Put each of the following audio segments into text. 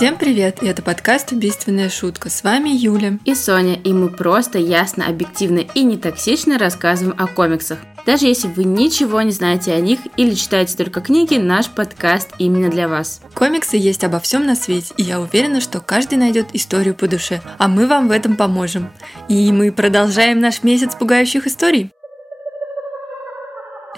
Всем привет, и это подкаст «Убийственная шутка». С вами Юля. И Соня, и мы просто ясно, объективно и не токсично рассказываем о комиксах. Даже если вы ничего не знаете о них или читаете только книги, наш подкаст именно для вас. Комиксы есть обо всем на свете, и я уверена, что каждый найдет историю по душе, а мы вам в этом поможем. И мы продолжаем наш месяц пугающих историй.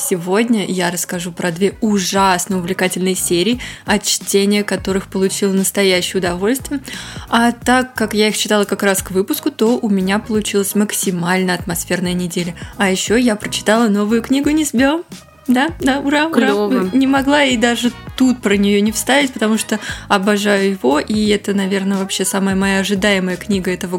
Сегодня я расскажу про две ужасно увлекательные серии, от чтения которых получила настоящее удовольствие. А так как я их читала как раз к выпуску, то у меня получилась максимально атмосферная неделя. А еще я прочитала новую книгу «Несбё». Да, да, ура, ура. Не могла и даже тут про нее не вставить, потому что обожаю его, и это, наверное, вообще самая моя ожидаемая книга этого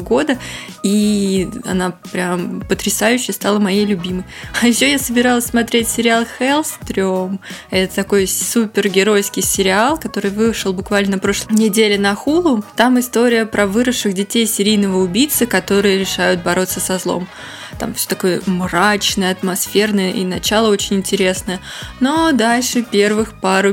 года, и она прям потрясающая, стала моей любимой. А еще я собиралась смотреть сериал Hellstrom. Это такой супергеройский сериал, который вышел буквально на прошлой неделе на Хулу. Там история про выросших детей серийного убийцы, которые решают бороться со злом. Там все такое мрачное, атмосферное, и начало очень интересное. Но дальше первых пару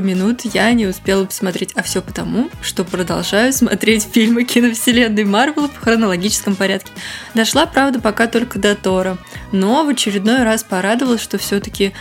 минут я не успела посмотреть. А все потому, что продолжаю смотреть фильмы киновселенной Марвел в хронологическом порядке. Дошла, правда, пока только до Тора. Но в очередной раз порадовалась, что все-таки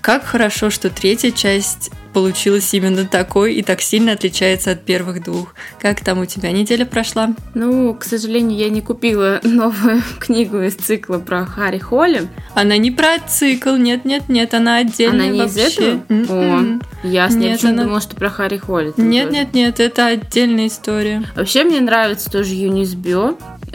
как хорошо, что третья часть получилась именно такой и так сильно отличается от первых двух. Как там у тебя неделя прошла? Ну, к сожалению, я не купила новую книгу из цикла про Харри Холли. Она не про цикл, нет-нет-нет, она отдельная Она не из вообще. этого? М-м. О, ясно. Я Нет, почему-то она- думала, что про Харри Холли. Нет-нет-нет, это отдельная история. Вообще мне нравится тоже Юнисбё.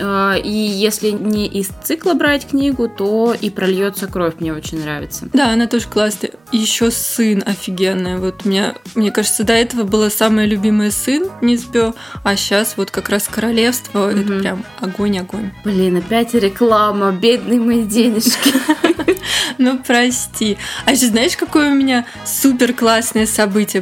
Э, И если не из цикла брать книгу, то и прольется кровь мне очень нравится. Да, она тоже классная. Еще сын офигенная. Вот меня, мне кажется, до этого была самая любимая сын Низбё, а сейчас вот как раз королевство. Это Мгм. прям огонь-огонь. Блин, опять реклама, бедные мои денежки. Ну, прости. А еще знаешь, какое у меня супер классное событие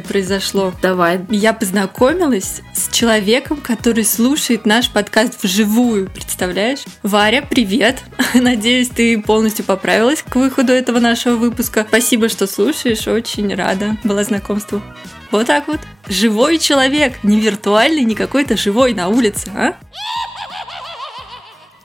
произошло? Давай. Я познакомилась с человеком, который слушает наш подкаст вживую, представляешь? Варя, привет! Надеюсь, ты полностью поправилась к выходу этого нашего выпуска. Спасибо, что слушаешь, очень рада была знакомству. Вот так вот. Живой человек, не виртуальный, не какой-то живой на улице, а?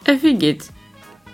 Офигеть.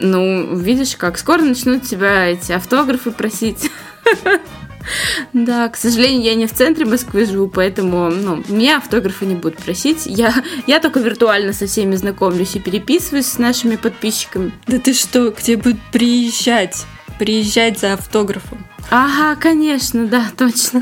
Ну, видишь как, скоро начнут тебя эти автографы просить. Да, к сожалению, я не в центре Москвы живу, поэтому ну, меня автографы не будут просить. Я, я только виртуально со всеми знакомлюсь и переписываюсь с нашими подписчиками. Да ты что, к тебе будут приезжать? Приезжать за автографом. Ага, конечно, да, точно.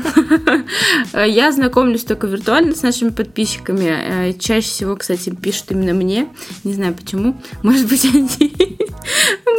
Я знакомлюсь только виртуально с нашими подписчиками. Э, Чаще всего, кстати, пишут именно мне. Не знаю почему. Может быть, они...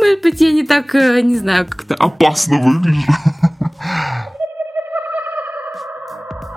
Может быть, я не так, э, не знаю, как опасно выгляжу.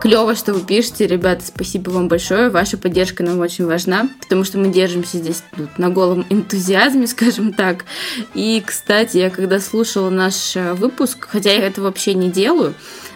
Клево, что вы пишете, ребята, спасибо вам большое. Ваша поддержка нам очень важна, потому что мы держимся здесь тут на голом энтузиазме, скажем так. И, кстати, я когда слушала наш э, выпуск, хотя я это вообще не делаю,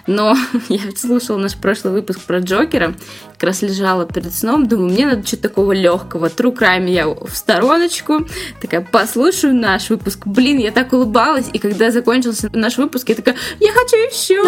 но я ведь слушала наш прошлый выпуск про Джокера, как раз лежала перед сном, думаю, мне надо что-то такого легкого. True Crime я в стороночку, такая, послушаю наш выпуск. Блин, я так улыбалась, и когда закончился наш выпуск, я такая, я хочу еще!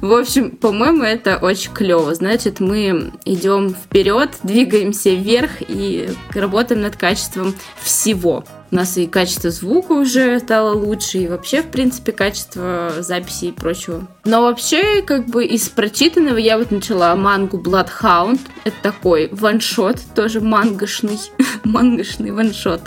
В общем, по-моему, это очень клево. Значит, мы идем вперед, двигаемся вверх и работаем над качеством всего. У нас и качество звука уже стало лучше, и вообще, в принципе, качество записи и прочего. Но вообще, как бы из прочитанного я вот начала мангу Bloodhound. Это такой ваншот, тоже мангашный, мангашный ваншот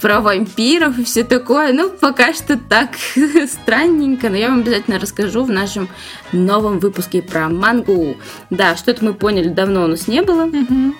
про вампиров и все такое. Ну, пока что так странненько, но я вам обязательно расскажу в нашем новом выпуске про мангу. Да, что-то мы поняли, давно у нас не было,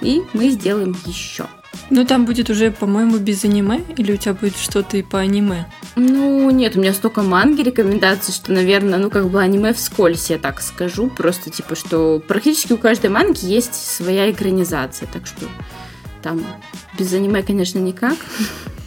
и мы сделаем еще. Ну, там будет уже, по-моему, без аниме, или у тебя будет что-то и по аниме? Ну, нет, у меня столько манги рекомендаций, что, наверное, ну, как бы аниме вскользь, я так скажу. Просто, типа, что практически у каждой манги есть своя экранизация, так что там без аниме, конечно, никак.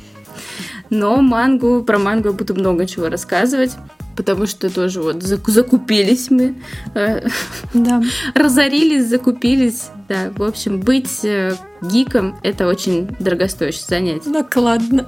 Но мангу, про мангу я буду много чего рассказывать, потому что тоже вот зак- закупились мы, э, Да. разорились, закупились. Да, в общем, быть э, гиком – это очень дорогостоящее занятие. Накладно.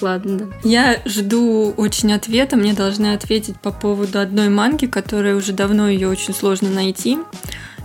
Ладно, да. Я жду очень ответа. Мне должны ответить по поводу одной манги, которая уже давно ее очень сложно найти.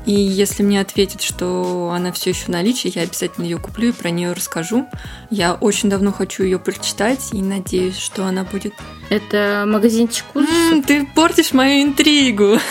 И если мне ответят, что она все еще в наличии, я обязательно ее куплю и про нее расскажу. Я очень давно хочу ее прочитать и надеюсь, что она будет. Это магазинчик ужасов? Ты портишь мою интригу.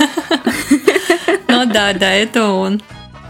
Ну да, да, это он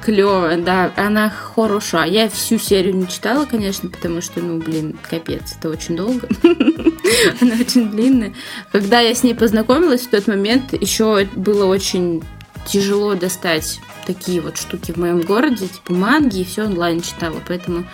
клевая, да, она хороша. Я всю серию не читала, конечно, потому что, ну, блин, капец, это очень долго. Она очень длинная. Когда я с ней познакомилась в тот момент, еще было очень тяжело достать такие вот штуки в моем городе, типа манги, и все онлайн читала, поэтому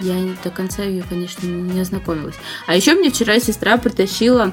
я до конца ее, конечно, не ознакомилась. А еще мне вчера сестра притащила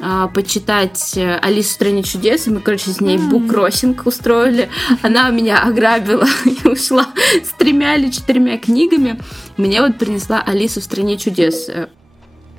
а, почитать э, Алису в стране чудес, и мы, короче, с ней буккроссинг устроили. Она меня ограбила и ушла с тремя или четырьмя книгами. Мне вот принесла Алису в стране чудес.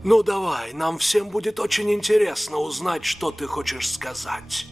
Ну давай, нам всем будет очень интересно узнать, что ты хочешь сказать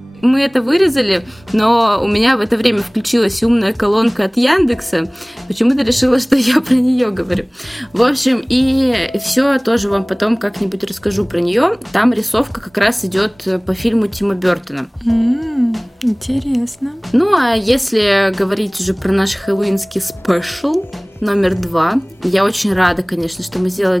мы это вырезали, но у меня в это время включилась умная колонка от Яндекса. Почему-то решила, что я про нее говорю. В общем, и все тоже вам потом как-нибудь расскажу про нее. Там рисовка как раз идет по фильму Тима Бертона. Mm, интересно. Ну, а если говорить уже про наш хэллоуинский спешл, номер два. Я очень рада, конечно, что мы сделали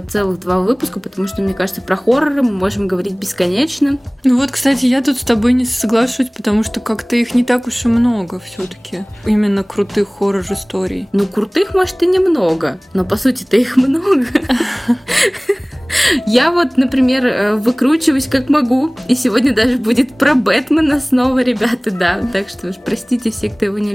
целых два выпуска, потому что, мне кажется, про хорроры мы можем говорить бесконечно. Ну вот, кстати, я тут с тобой не соглашусь, потому что как-то их не так уж и много все-таки. Именно крутых хоррор-историй. Ну, крутых, может, и немного, но по сути-то их много. Я вот, например, э, выкручиваюсь как могу, и сегодня даже будет про Бэтмена снова, ребята, да, так что уж простите все, кто его не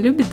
любит.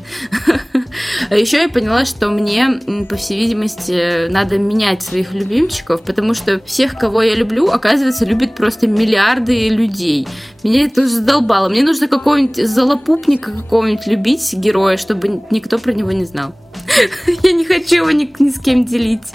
А еще я поняла, что мне, по всей видимости, надо менять своих любимчиков, потому что всех, кого я люблю, оказывается, любят просто миллиарды людей. Меня это уже задолбало. Мне нужно какого-нибудь залопупника какого-нибудь любить, героя, чтобы никто про него не знал. Я не хочу его ни, ни с кем делить.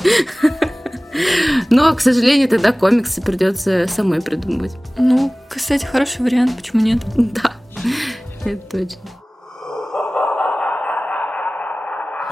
Но, к сожалению, тогда комиксы придется самой придумывать. Ну, кстати, хороший вариант, почему нет? Да, это точно.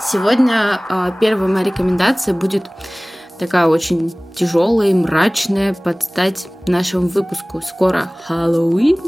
Сегодня э, первая моя рекомендация будет такая очень тяжелая и мрачная под стать нашему выпуску. Скоро Хэллоуин.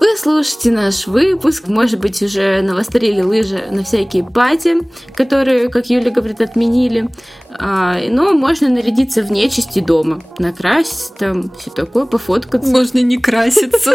Вы слушаете наш выпуск, может быть, уже навострили лыжи на всякие пати, которые, как Юля говорит, отменили. А, но можно нарядиться в нечисти дома, накраситься там, все такое, пофоткаться. Можно не краситься.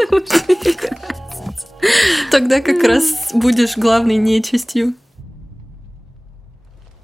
Тогда как раз будешь главной нечистью.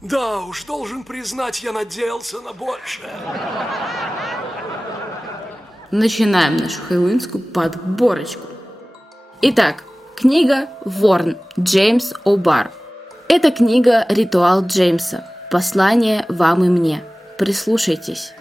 Да уж, должен признать, я надеялся на большее. Начинаем нашу хэллоуинскую подборочку. Итак, книга «Ворн» Джеймс О'Бар. Это книга «Ритуал Джеймса. Послание вам и мне». Прислушайтесь.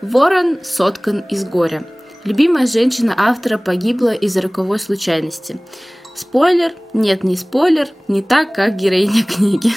Ворон соткан из горя. Любимая женщина автора погибла из-за роковой случайности – Спойлер? Нет, не спойлер, не так, как героиня книги.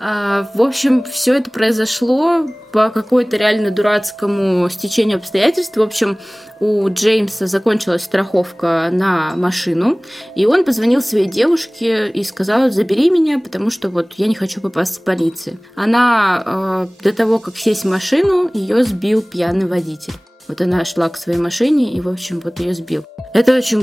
А, в общем, все это произошло по какой-то реально дурацкому стечению обстоятельств. В общем, у Джеймса закончилась страховка на машину, и он позвонил своей девушке и сказал, забери меня, потому что вот я не хочу попасть в полицию. Она э, до того, как сесть в машину, ее сбил пьяный водитель. Вот она шла к своей машине и, в общем, вот ее сбил. Это очень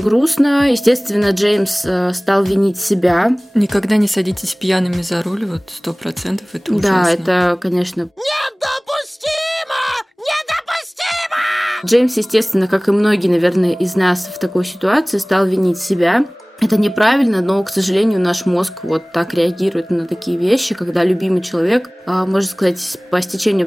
грустно. Естественно, Джеймс э, стал винить себя. Никогда не садитесь пьяными за руль, вот сто процентов это ужасно. Да, это, конечно... Недопустимо! Недопустимо! Джеймс, естественно, как и многие, наверное, из нас в такой ситуации, стал винить себя. Это неправильно, но, к сожалению, наш мозг вот так реагирует на такие вещи, когда любимый человек, а, можно сказать, по стечению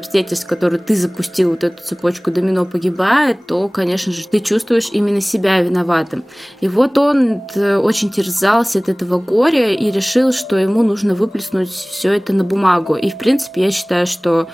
обстоятельств, которые ты запустил вот эту цепочку домино погибает, то, конечно же, ты чувствуешь именно себя виноватым. И вот он э, очень терзался от этого горя и решил, что ему нужно выплеснуть все это на бумагу. И, в принципе, я считаю, что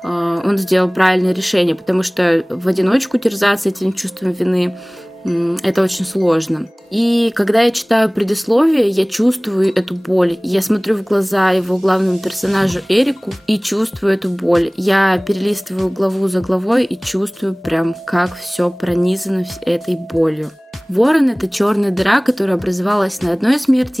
а, он сделал правильное решение, потому что в одиночку терзаться этим чувством вины это очень сложно. И когда я читаю предисловие, я чувствую эту боль. Я смотрю в глаза его главному персонажу Эрику и чувствую эту боль. Я перелистываю главу за главой и чувствую прям, как все пронизано этой болью. Ворон — это черная дыра, которая образовалась на одной смерти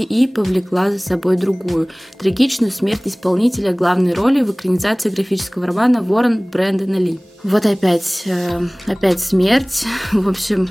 и повлекла за собой другую. Трагичную смерть исполнителя главной роли в экранизации графического романа «Ворон» Брэндона Ли. Вот опять, э, опять смерть. В общем,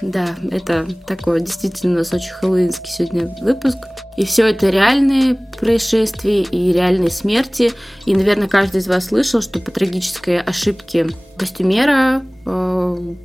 Да, это такой действительно у нас очень хэллоуинский сегодня выпуск. И все это реальные происшествия и реальные смерти. И, наверное, каждый из вас слышал, что по трагической ошибке костюмера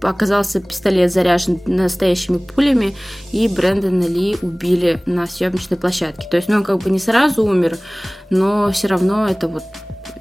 оказался пистолет заряжен настоящими пулями, и Брэндона Ли убили на съемочной площадке. То есть, ну, он как бы не сразу умер, но все равно это вот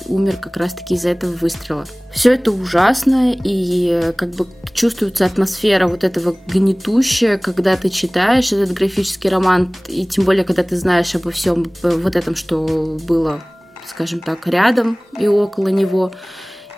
умер как раз-таки из-за этого выстрела. Все это ужасно, и как бы чувствуется атмосфера вот этого гнетущая, когда ты читаешь этот графический роман, и тем более, когда ты знаешь обо всем вот этом, что было, скажем так, рядом и около него,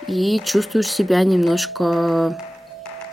и чувствуешь себя немножко,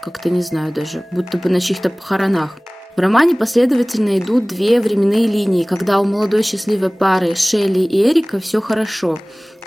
как-то не знаю даже, будто бы на чьих-то похоронах. В романе последовательно идут две временные линии, когда у молодой счастливой пары Шелли и Эрика все хорошо,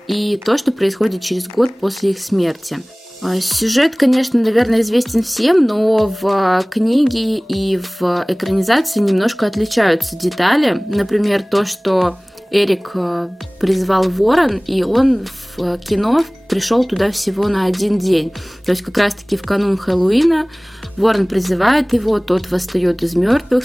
и то, что происходит через год после их смерти. А, сюжет, конечно, наверное, известен всем, но в книге и в экранизации немножко отличаются детали. Например, то, что Эрик э, призвал ворон, и он в кино пришел туда всего на один день. То есть как раз-таки в канун Хэллоуина ворон призывает его, тот восстает из мертвых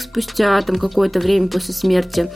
спустя там какое-то время после смерти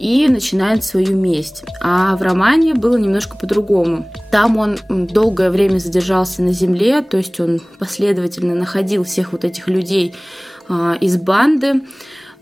и начинает свою месть. А в романе было немножко по-другому. Там он долгое время задержался на земле, то есть он последовательно находил всех вот этих людей а, из банды.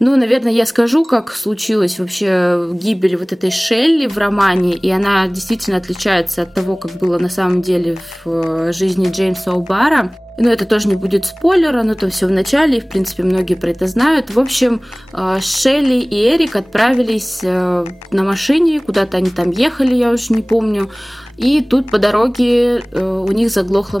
Ну, наверное, я скажу, как случилась вообще гибель вот этой Шелли в романе, и она действительно отличается от того, как было на самом деле в э, жизни Джеймса О'Бара. Но это тоже не будет спойлера, но то все в начале, и, в принципе, многие про это знают. В общем, э, Шелли и Эрик отправились э, на машине, куда-то они там ехали, я уже не помню, и тут по дороге у них заглохла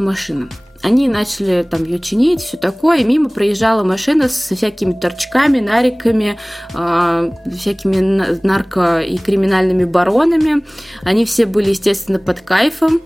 машина. Они начали там ее чинить, все такое, и мимо проезжала машина со всякими торчками, нариками, э, всякими нарко- и криминальными баронами. Они все были, естественно, под кайфом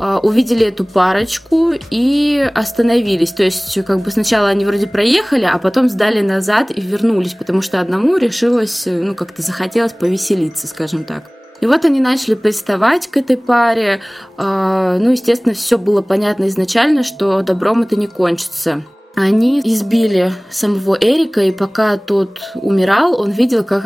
а, увидели эту парочку и остановились. То есть, как бы сначала они вроде проехали, а потом сдали назад и вернулись, потому что одному решилось, ну, как-то захотелось повеселиться, скажем так. И вот они начали приставать к этой паре. А, ну, естественно, все было понятно изначально, что добром это не кончится. Они избили самого Эрика, и пока тот умирал, он видел, как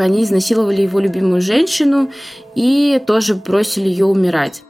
они изнасиловали его любимую женщину и тоже бросили ее умирать.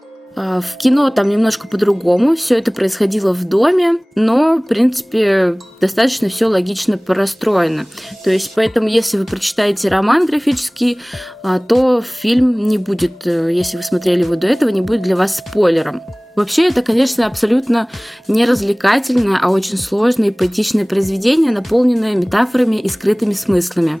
А, в кино там немножко по-другому, все это происходило в доме, но, в принципе, достаточно все логично простроено. То есть, поэтому, если вы прочитаете роман графический, а, то фильм не будет, э, если вы смотрели его до этого, не будет для вас спойлером. Вообще, это, конечно, абсолютно не развлекательное, а очень сложное и поэтичное произведение, наполненное метафорами и скрытыми смыслами.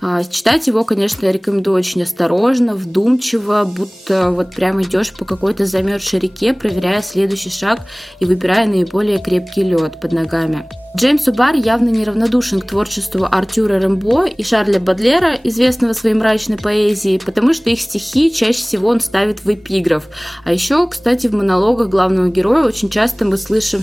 А, читать его, конечно, я рекомендую очень осторожно, вдумчиво, будто вот прямо идешь по какой-то замерзшей реке, проверяя следующий шаг и выбирая наиболее крепкий лед под ногами. Джеймс Убар явно неравнодушен к творчеству Артюра Рембо и Шарля Бадлера, известного своей мрачной поэзией, потому что их стихи чаще всего он ставит в эпиграф. А еще, кстати, в монологах главного героя очень часто мы слышим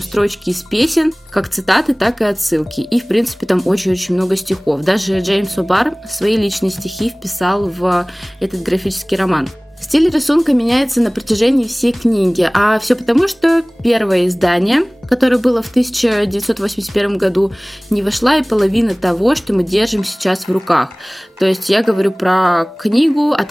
строчки из песен, как цитаты, так и отсылки. И, в принципе, там очень-очень много стихов. Даже Джеймс Убар свои личные стихи вписал в этот графический роман. Стиль рисунка меняется на протяжении всей книги, а все потому, что первое издание, которое было в 1981 году, не вошла и половина того, что мы держим сейчас в руках. То есть я говорю про книгу от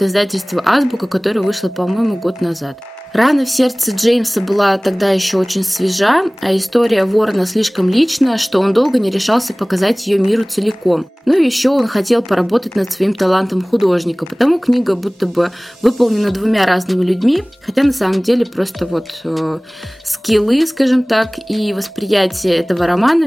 издательства Азбука, которая вышла, по-моему, год назад. Рана в сердце Джеймса была тогда еще очень свежа, а история Ворона слишком личная, что он долго не решался показать ее миру целиком. Ну и еще он хотел поработать над своим талантом художника, потому книга будто бы выполнена двумя разными людьми, хотя на самом деле просто вот э, скиллы, скажем так, и восприятие этого романа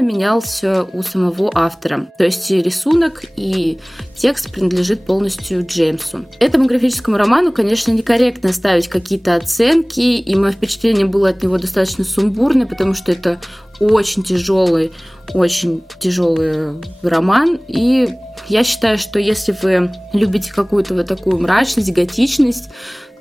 менялся у самого автора. То есть и рисунок и текст принадлежит полностью Джеймсу. Этому графическому роману, конечно, некорректно ставить какие-то оценки, и мое впечатление было от него достаточно сумбурное, потому что это очень тяжелый, очень тяжелый роман. И я считаю, что если вы любите какую-то вот такую мрачность, готичность,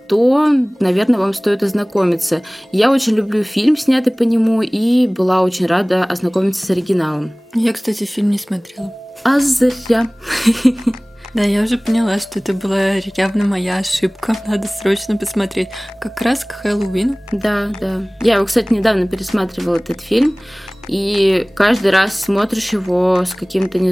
то, наверное, вам стоит ознакомиться. Я очень люблю фильм, снятый по нему, и была очень рада ознакомиться с оригиналом. Я, кстати, фильм не смотрела. А зря. Да, я уже поняла, что это была явно моя ошибка. Надо срочно посмотреть. Как раз к Хэллоуину. Да, да. Я, кстати, недавно пересматривала этот фильм. И каждый раз смотришь его с каким-то, не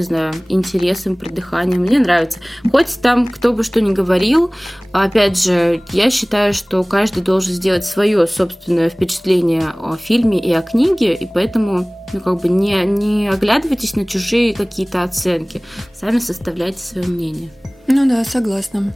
знаю, интересом, придыханием. Мне нравится. Хоть там кто бы что ни говорил, опять же, я считаю, что каждый должен сделать свое собственное впечатление о фильме и о книге, и поэтому ну, как бы не, не оглядывайтесь на чужие какие-то оценки. Сами составляйте свое мнение. Ну да, согласна.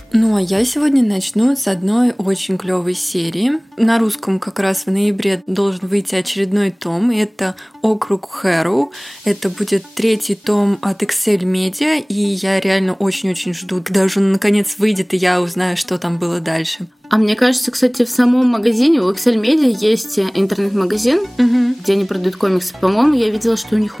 Ну, а я сегодня начну с одной очень клевой серии. На русском как раз в ноябре должен выйти очередной том, это «Округ Хэру». Это будет третий том от Excel Media, и я реально очень-очень жду, когда уже наконец выйдет, и я узнаю, что там было дальше. А мне кажется, кстати, в самом магазине у Excel Media есть интернет-магазин, угу. где они продают комиксы. По-моему, я видела, что у них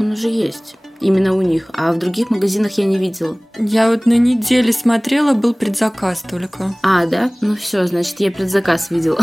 он уже есть именно у них, а в других магазинах я не видела. Я вот на неделе смотрела, был предзаказ только. А, да? Ну все, значит, я предзаказ видела.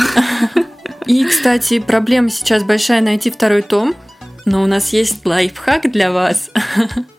И, кстати, проблема сейчас большая найти второй том, но у нас есть лайфхак для вас.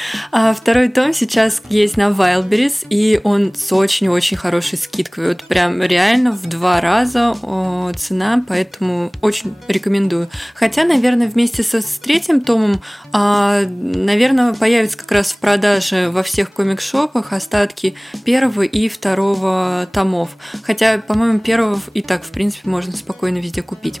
А второй том сейчас есть на Wildberries, и он с очень-очень хорошей скидкой. Вот прям реально в два раза о, цена, поэтому очень рекомендую. Хотя, наверное, вместе со, с третьим томом, а, наверное, появится как раз в продаже во всех комик-шопах остатки первого и второго томов. Хотя, по-моему, первого и так, в принципе, можно спокойно везде купить.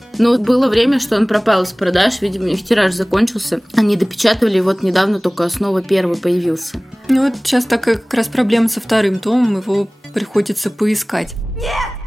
Ну, было время, что он пропал из продаж, видимо, у тираж закончился. Они допечатывали, вот недавно только снова снова первый появился. Ну вот сейчас такая как раз проблема со вторым томом, его приходится поискать. Нет!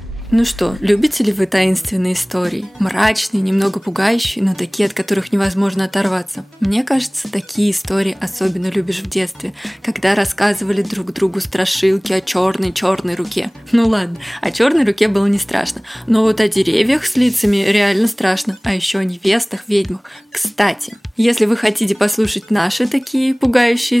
Ну что, любите ли вы таинственные истории? Мрачные, немного пугающие, но такие, от которых невозможно оторваться. Мне кажется, такие истории особенно любишь в детстве, когда рассказывали друг другу страшилки о черной черной руке. Ну ладно, о черной руке было не страшно, но вот о деревьях с лицами реально страшно, а еще о невестах, ведьмах. Кстати, если вы хотите послушать наши такие пугающие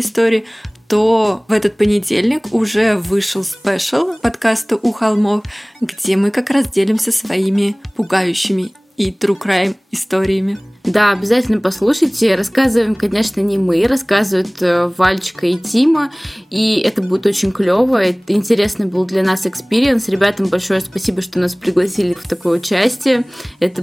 истории, то в этот понедельник уже вышел спешл подкаста «У холмов», где мы как раз делимся своими пугающими и true crime историями. Да, обязательно послушайте. Рассказываем, конечно, не мы, рассказывают э, Вальчика и Тима, и это будет очень клево. Это интересный был для нас experience. Ребятам большое спасибо, что нас пригласили в такое участие. Это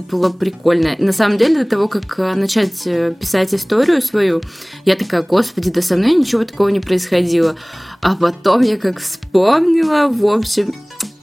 было прикольно. На самом деле, до того, как э, начать э, писать историю свою, я такая, господи, да со мной ничего такого не происходило. А потом я как вспомнила, в общем,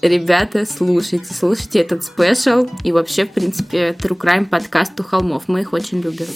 Ребята, слушайте, слушайте этот special и вообще, в принципе, True Crime подкаст у холмов. Мы их очень любим.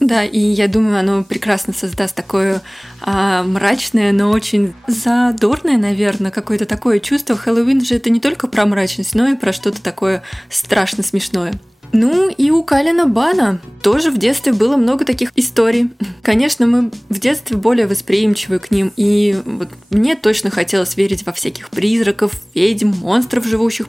Да, и я думаю, оно прекрасно создаст такое а, мрачное, но очень задорное, наверное, какое-то такое чувство. Хэллоуин же это не только про мрачность, но и про что-то такое страшно смешное. Ну и у Калина Бана тоже в детстве было много таких историй. Конечно, мы в детстве более восприимчивы к ним, и вот мне точно хотелось верить во всяких призраков, ведьм, монстров, живущих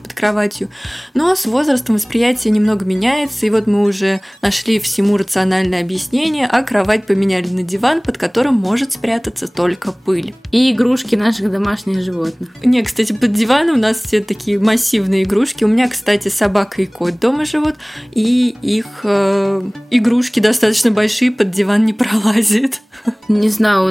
под кроватью. Но с возрастом восприятие немного меняется, и вот мы уже нашли всему рациональное объяснение, а кровать поменяли на диван, под которым может спрятаться только пыль. И игрушки наших домашних животных. Не, кстати, под диваном у нас все такие массивные игрушки. У меня, кстати, собака и кот дома живут, и их э, игрушки достаточно большие, под диван не пролазит. Не знаю, у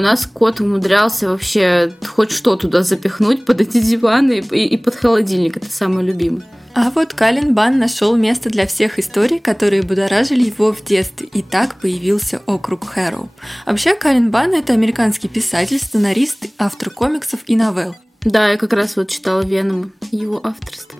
нас кот умудрялся вообще хоть что туда запихнуть под эти диваны и, и под холодильник. Это самое любимое. А вот Калин Бан нашел место для всех историй, которые будоражили его в детстве, и так появился округ Хэроу. Вообще, Калин Бан – это американский писатель, сценарист, автор комиксов и новелл. Да, я как раз вот читала Веном, его авторство.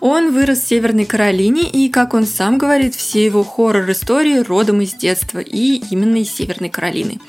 Он вырос в Северной Каролине, и, как он сам говорит, все его хоррор-истории родом из детства, и именно из Северной Каролины.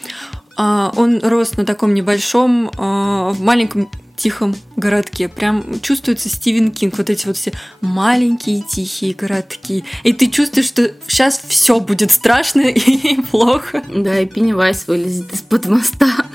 А, он рос на таком небольшом, а, в маленьком тихом городке. Прям чувствуется Стивен Кинг, вот эти вот все маленькие тихие городки. И ты чувствуешь, что сейчас все будет страшно и плохо. Да, и Пеннивайз вылезет из-под моста.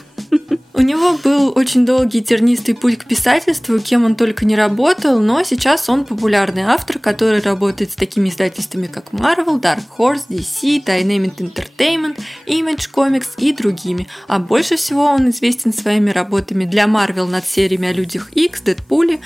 У него был очень долгий тернистый путь к писательству, кем он только не работал, но сейчас он популярный автор, который работает с такими издательствами, как Marvel, Dark Horse, DC, Dynamic Entertainment, Image Comics и другими. А больше всего он известен своими работами для Marvel над сериями о Людях X, Дэдпуле,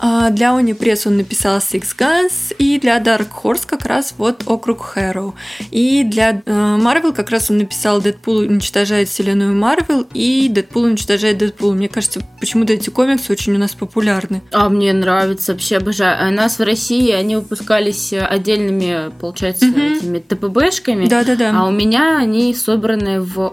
для Oni Press он написал Six Guns, и для Dark Horse как раз вот Округ Хэроу. И для э, Marvel как раз он написал Дэдпул уничтожает вселенную Марвел и Дэдпул уничтожает Дэдпул. Мне кажется, почему-то эти комиксы очень у нас популярны. А мне нравится, вообще обожаю. А у нас в России они выпускались отдельными, получается, угу. этими ТПБшками. Да-да-да. А у меня они собраны в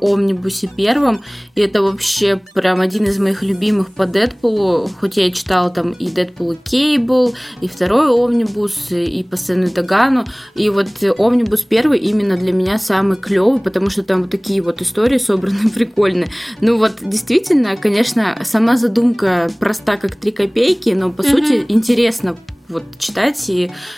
Омнибусе первом, и это вообще прям один из моих любимых по Дэдпулу, хоть я и читала там и Дэдпул Кейбл, и второй Омнибус, и по Сену Дагану, и вот Омнибус первый именно для меня самый клевый, потому что там вот такие вот истории собраны прикольные. Ну вот действительно, конечно, сама задумка проста как три копейки, но по mm-hmm. сути интересно вот читать и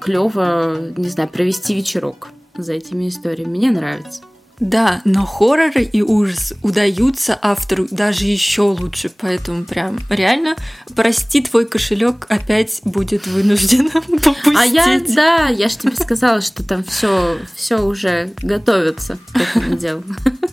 клево, не знаю, провести вечерок за этими историями. Мне нравится. Да, но хорроры и ужас удаются автору даже еще лучше, поэтому прям реально прости твой кошелек опять будет вынужден попустить. А я, да, я же тебе сказала, что там все, все уже готовится к этому делу.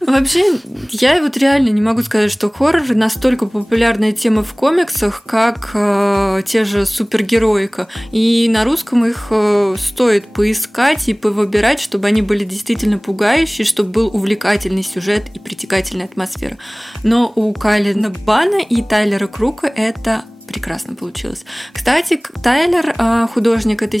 Вообще, я вот реально не могу сказать, что хоррор настолько популярная тема в комиксах, как э, те же супергероика. И на русском их э, стоит поискать и повыбирать, чтобы они были действительно пугающие, чтобы был увлекательный сюжет и притекательная атмосфера. Но у Кайлина Бана и Тайлера Крука это прекрасно получилось. Кстати, Тайлер, а, художник этой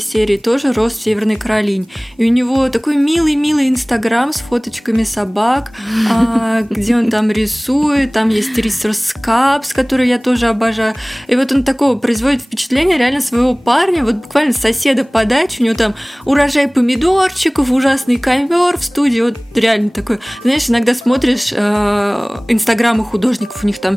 серии, тоже рос в Северной Каролине. И у него такой милый-милый инстаграм с фоточками собак, а, где он там рисует, там есть Resource Cups, который я тоже обожаю. И вот он такого производит впечатление реально своего парня, вот буквально соседа по даче, у него там урожай помидорчиков, ужасный ковер в студии, вот реально такой. Знаешь, иногда смотришь э, инстаграмы художников, у них там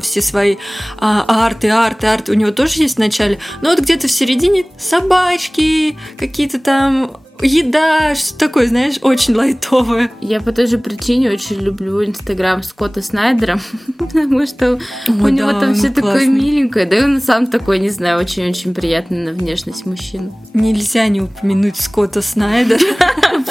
все свои а, арты, арты, арты, у него него тоже есть в начале, но вот где-то в середине собачки, какие-то там еда, что такое, знаешь, очень лайтовое. Я по той же причине очень люблю Инстаграм Скотта Снайдера, потому что О, у да, него там все такое миленькое, да и он сам такой, не знаю, очень-очень приятный на внешность мужчина. Нельзя не упомянуть Скотта Снайдера.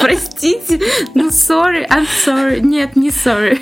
Простите, ну sorry, I'm sorry. Нет, не sorry.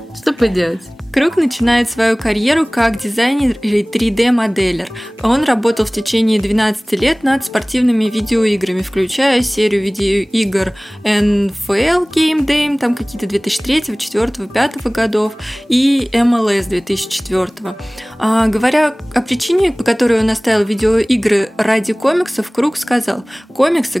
Что поделать? Круг начинает свою карьеру как дизайнер или 3D-моделер. Он работал в течение 12 лет над спортивными видеоиграми, включая серию видеоигр NFL Game Day, там какие-то 2003, 2004, 2005 годов, и MLS 2004. А, говоря о причине, по которой он оставил видеоигры ради комиксов, Круг сказал, комиксы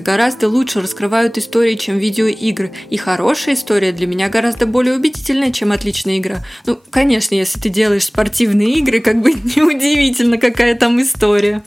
гораздо лучше раскрывают истории, чем видеоигры, и хорошая история для меня гораздо более убедительная, чем отличная игра. Ну, конечно, если ты делаешь спортивные игры, как бы неудивительно, какая там история.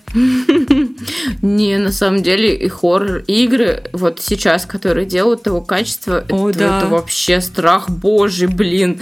Не, на самом деле и хоррор-игры вот сейчас, которые делают того качества, О, это, да. это вообще страх божий, блин.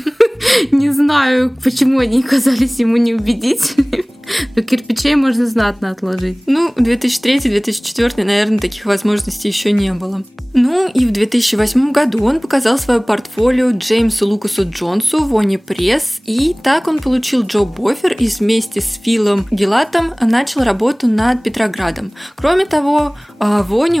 Не знаю, почему они казались ему неубедительными. Но кирпичей можно знатно отложить. Ну, 2003-2004, наверное, таких возможностей еще не было. Ну и в 2008 году он показал свое портфолио Джеймсу Лукасу Джонсу в Они Пресс, и так он получил Джоб-офер и вместе с Филом Гелатом начал работу над Петроградом. Кроме того, а, в Они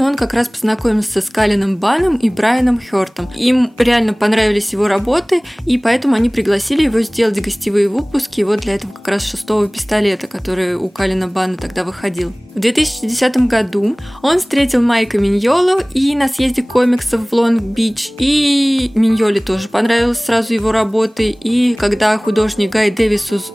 он как раз познакомился с Калином Баном и Брайаном Хёртом. Им реально понравились его работы, и поэтому они пригласили его сделать гостевые выпуски вот для этого как раз шестого пистолета, который у Калина Бана тогда выходил. В 2010 году он встретил Майка Миньолу и на съезде комиксов в Лонг-Бич, и Миньоле тоже понравилась сразу его работы, и когда художник Гай Дэвисус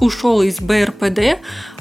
ушел из БРПД,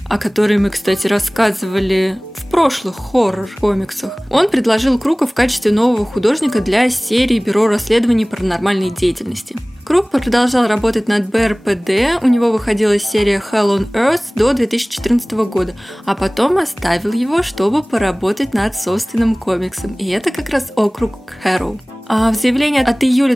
о которой мы, кстати, рассказывали в прошлых хоррор-комиксах, он предложил Крука в качестве нового художника для серии Бюро расследований паранормальной деятельности. Круг продолжал работать над БРПД, у него выходила серия Hell on Earth до 2014 года, а потом оставил его, чтобы поработать над собственным комиксом, и это как раз округ Хэрроу. А в заявлении от июля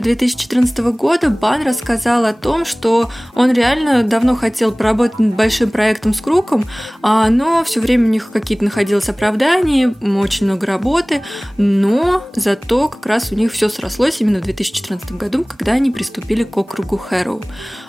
2014 года Бан рассказал о том, что он реально давно хотел поработать над большим проектом с Круком, а, но все время у них какие-то находилось оправдания, очень много работы, но зато как раз у них все срослось именно в 2014 году, когда они приступили к округу Хэроу.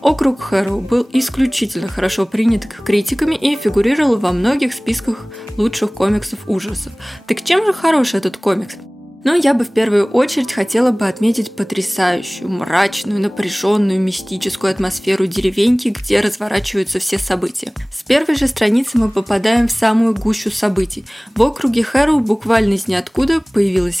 Округ Хэроу был исключительно хорошо принят критиками и фигурировал во многих списках лучших комиксов ужасов. Так чем же хорош этот комикс? Но я бы в первую очередь хотела бы отметить потрясающую, мрачную, напряженную, мистическую атмосферу деревеньки, где разворачиваются все события. С первой же страницы мы попадаем в самую гущу событий. В округе Хэрроу буквально из ниоткуда появилась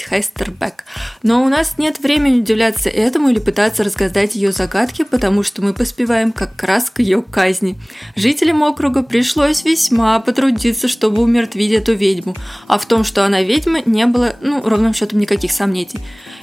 Хестер Бек. Но у нас нет времени удивляться этому или пытаться разгадать ее загадки, потому что мы поспеваем как раз к ее казни. Жителям округа пришлось весьма потрудиться, чтобы умертвить эту ведьму, а в том, что она ведьма, не было, ну, ровным счетом этом никаких сомнений.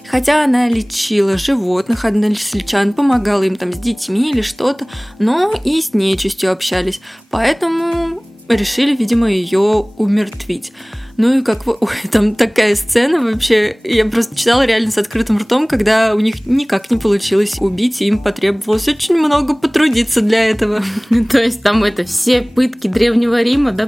Хотя она лечила животных, односельчан, помогала им там с детьми или что-то, но и с нечистью общались. Поэтому решили, видимо, ее умертвить. Ну и как... Ой, там такая сцена вообще... Я просто читала реально с открытым ртом, когда у них никак не получилось убить, и им потребовалось очень много потрудиться для этого. То есть там это все пытки Древнего Рима, да,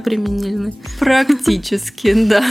применены? Практически, да.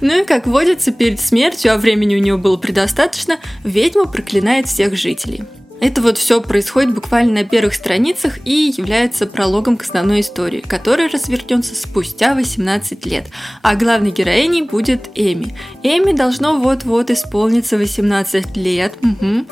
Ну и как водится, перед смертью, а времени у него было предостаточно, ведьма проклинает всех жителей. Это вот все происходит буквально на первых страницах и является прологом к основной истории, которая развернется спустя 18 лет. А главной героиней будет Эми. Эми должно вот-вот исполниться 18 лет, угу.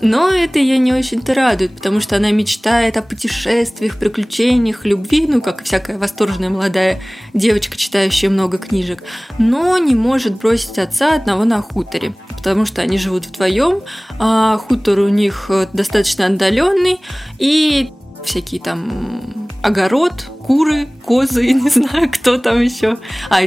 но это ее не очень-то радует, потому что она мечтает о путешествиях, приключениях, любви, ну как и всякая восторженная молодая девочка, читающая много книжек, но не может бросить отца одного на хуторе потому что они живут вдвоем, а хутор у них э, достаточно отдаленный, и всякие там огород, куры, козы, не знаю, кто там еще. А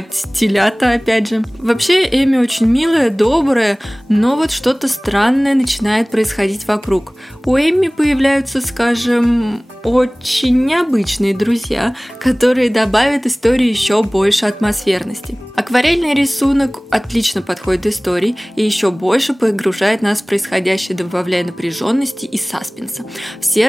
телята, опять же. Вообще, Эми очень милая, добрая, но вот что-то странное начинает происходить вокруг. У Эми появляются, скажем, очень необычные друзья, которые добавят истории еще больше атмосферности. Акварельный рисунок отлично подходит истории и еще больше погружает нас в происходящее, добавляя напряженности и саспенса. Все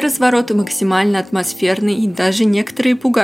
развороты максимально атмосферные и даже некоторые пугающие.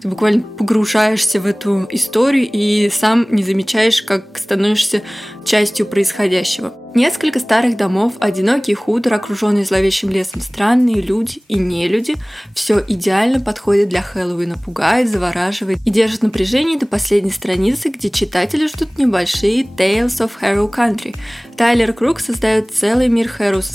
Ты буквально погружаешься в эту историю и сам не замечаешь, как становишься частью происходящего. Несколько старых домов, одинокий хутор, окруженный зловещим лесом, странные люди и не люди. Все идеально подходит для Хэллоуина, пугает, завораживает и держит напряжение до последней страницы, где читатели ждут небольшие Tales of Harrow Country. Тайлер Круг создает целый мир Хэрроу со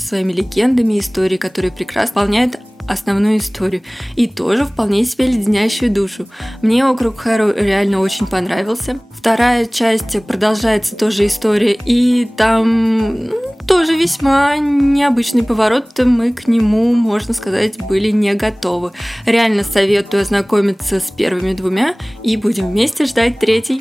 своими легендами и историей, которые прекрасно выполняют основную историю и тоже вполне себе леденящую душу. Мне округ Хэру реально очень понравился. Вторая часть продолжается тоже история, и там ну, тоже весьма необычный поворот, мы к нему, можно сказать, были не готовы. Реально советую ознакомиться с первыми двумя и будем вместе ждать третий.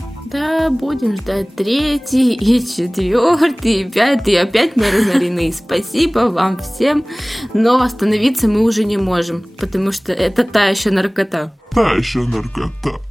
Да, будем ждать третий, и четвертый, и пятый, и опять Маринарины. Спасибо вам всем, но остановиться мы уже не можем, потому что это та еще наркота. Та еще наркота.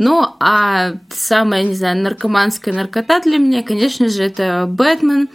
Ну, а самая, не знаю, наркоманская наркота для меня, конечно же, это Бэтмен,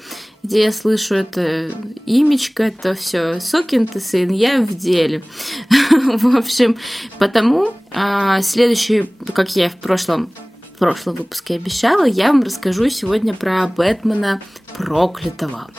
где я слышу это имечко, это все сукин ты сын, я в деле. в общем, потому а, следующий, как я в прошлом в прошлом выпуске обещала, я вам расскажу сегодня про Бэтмена проклятого.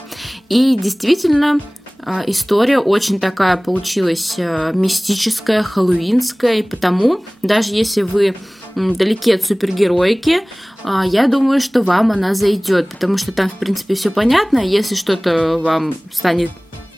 И действительно, а, история очень такая получилась а, мистическая, хэллоуинская, и потому, даже если вы далеки от супергероики, а, я думаю, что вам она зайдет, потому что там, в принципе, все понятно. Если что-то вам станет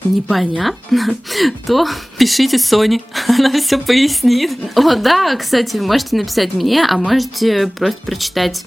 непонятно, то... Пишите Соне, она все пояснит. О, да, кстати, можете написать мне, а можете просто прочитать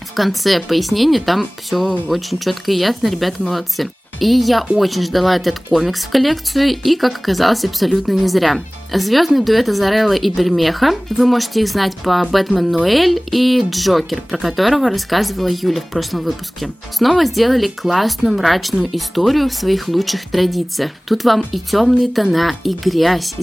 в конце пояснения, там все очень четко и ясно, ребята молодцы. И я очень ждала этот комикс в коллекцию, и, как оказалось, абсолютно не зря. Звездный дуэт Азарелла и Бермеха. Вы можете их знать по Бэтмен Ноэль и Джокер, про которого рассказывала Юля в прошлом выпуске. Снова сделали классную мрачную историю в своих лучших традициях. Тут вам и темные тона, и грязь, и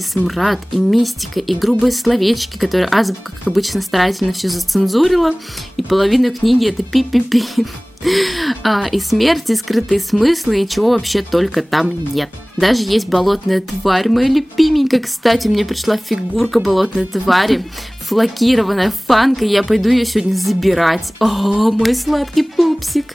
смрад, и мистика, и грубые словечки, которые Азбука, как обычно, старательно все зацензурила, и половина книги это пи-пи-пи а, и смерть, и скрытые смыслы, и чего вообще только там нет. Даже есть болотная тварь, моя любименькая. Кстати, мне пришла фигурка болотной твари, флокированная фанка, я пойду ее сегодня забирать. О, мой сладкий пупсик.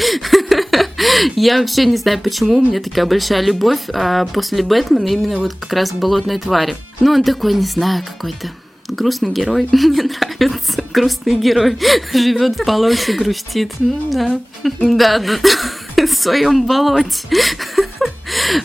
Я вообще не знаю, почему у меня такая большая любовь а после Бэтмена именно вот как раз к болотной твари. Ну, он такой, не знаю, какой-то грустный герой. Мне нравится грустный герой. Живет в болоте, грустит. Ну да. Да, да, в своем болоте.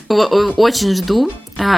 Очень жду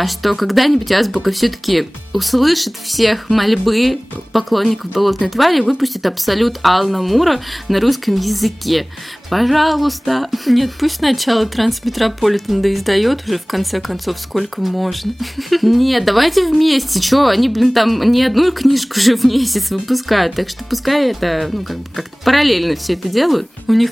что когда-нибудь Азбука все-таки услышит всех мольбы поклонников болотной твари и выпустит абсолют Ална Мура на русском языке. Пожалуйста. Нет, пусть сначала Трансметрополитен да издает уже в конце концов, сколько можно. Нет, давайте вместе. Че, они, блин, там не одну книжку уже в месяц выпускают, так что пускай это, ну, как бы как-то параллельно все это делают. У них,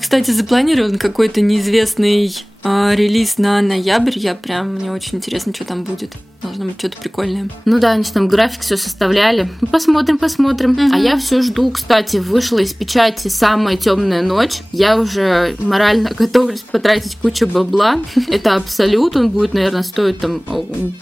кстати, запланирован какой-то неизвестный а, релиз на ноябрь. Я прям, мне очень интересно, что там будет. Должно быть что-то прикольное. Ну да, они там график все составляли. Ну, посмотрим, посмотрим. Угу. А я все жду, кстати, вышла из печати самая темная ночь. Я уже морально готовлюсь потратить кучу бабла. Это абсолют. Он будет, наверное, стоить там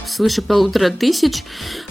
свыше полутора тысяч.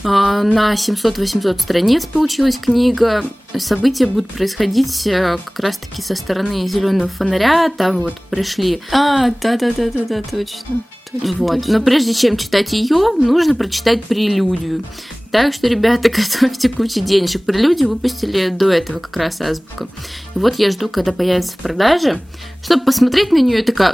А, на 700-800 страниц получилась книга события будут происходить э, как раз-таки со стороны зеленого фонаря. Там вот пришли. А, да-да-да-да-да, точно. Точно, вот. Но прежде чем читать ее, нужно прочитать прелюдию. Так что, ребята, готовьте кучу денежек. Прелюдию выпустили до этого как раз азбука. И вот я жду, когда появится в продаже, чтобы посмотреть на нее и такая,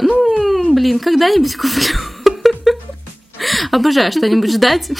ну, блин, когда-нибудь куплю. Обожаю что-нибудь ждать.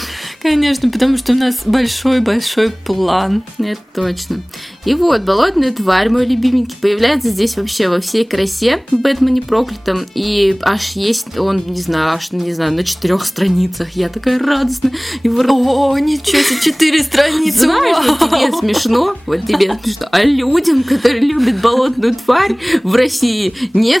Конечно, потому что у нас большой-большой план. Это точно. И вот, болотная тварь, мой любименький, появляется здесь вообще во всей красе в Бэтмене проклятом. И аж есть он, не знаю, аж, не знаю, на четырех страницах. Я такая радостная. Его... О, ничего себе, четыре страницы! Знаешь, вот тебе смешно, вот тебе смешно. А людям, которые любят болотную тварь в России, не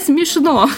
смешно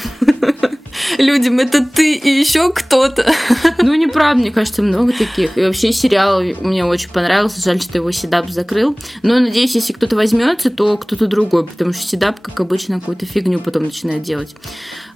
людям, это ты и еще кто-то. Ну, неправда, мне кажется, много таких. И вообще сериал мне очень понравился. Жаль, что его Седап закрыл. Но надеюсь, если кто-то возьмется, то кто-то другой, потому что Седап, как обычно, какую-то фигню потом начинает делать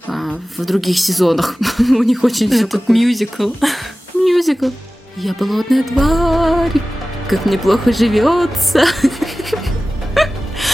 а, в других сезонах. У них очень все как мюзикл. Мюзикл. Я болотная тварь, как мне плохо живется.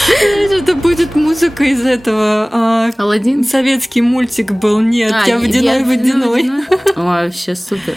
Это будет музыка из этого. А, Алладин? Советский мультик был. Нет, а, я водяной водяной. Ой, вообще супер.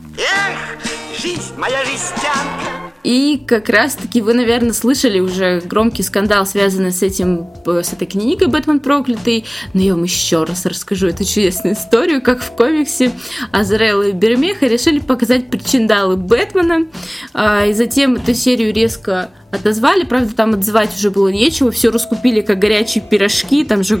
Эх, жизнь моя жестянка. И как раз-таки вы, наверное, слышали уже громкий скандал, связанный с этим, э, с этой книгой «Бэтмен проклятый». Но я вам еще раз расскажу эту чудесную историю, как в комиксе Азраэл и Бермеха решили показать причиндалы Бэтмена, а, и затем эту серию резко отозвали, правда, там отзывать уже было нечего, все раскупили как горячие пирожки, там же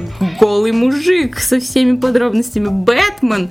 голый мужик со всеми подробностями, Бэтмен.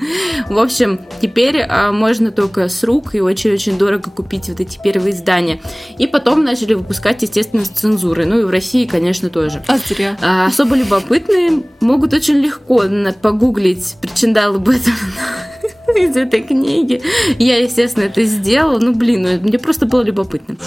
В общем, теперь а, можно только с рук и очень-очень дорого купить вот эти первые издания. И потом начали выпускать, естественно, с цензурой. Ну и в России, конечно, тоже. А зря. А, особо любопытные могут очень легко погуглить причиндалы Бэтмена из этой книги. Я, естественно, это сделала. Ну, блин, ну, мне просто было любопытно.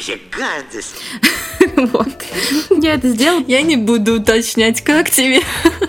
Какая гадость! Вот. Я это сделала. Я не буду уточнять, как тебе.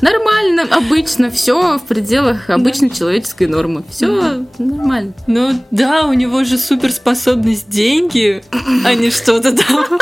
Нормально, обычно, все в пределах обычной да. человеческой нормы. Все да. нормально. Ну да, у него же суперспособность деньги, а не что-то там.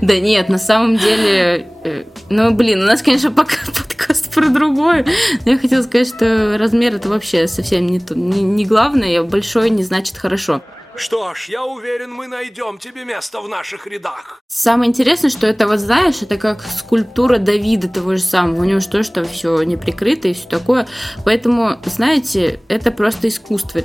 Да нет, на самом деле, э, ну блин, у нас, конечно, пока подкаст про другое. Но я хотела сказать, что размер это вообще совсем не, не, не главное, большой не значит хорошо. Что ж, я уверен, мы найдем тебе место в наших рядах. Самое интересное, что это, вот знаешь, это как скульптура Давида того же самого. У него что что все не прикрыто и все такое. Поэтому, знаете, это просто искусство,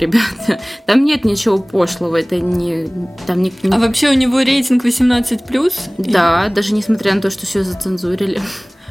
ребята. Там нет ничего пошлого, это не... Там не, не... А вообще у него рейтинг 18+. Да, и... даже несмотря на то, что все зацензурили.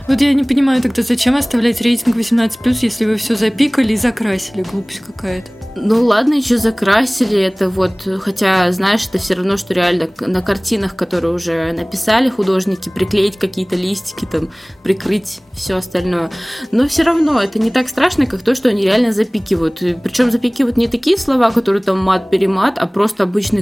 Вот я не понимаю тогда, зачем оставлять рейтинг 18+, если вы все запикали и закрасили. Глупость какая-то. Ну ладно, еще закрасили это вот, хотя, знаешь, это все равно, что реально на картинах, которые уже написали художники, приклеить какие-то листики, там, прикрыть все остальное. Но все равно это не так страшно, как то, что они реально запикивают. Причем запикивают не такие слова, которые там мат-перемат, а просто обычный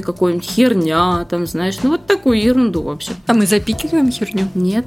какой-нибудь херня, там, знаешь, ну вот такую ерунду вообще. А мы запикиваем херню? Нет.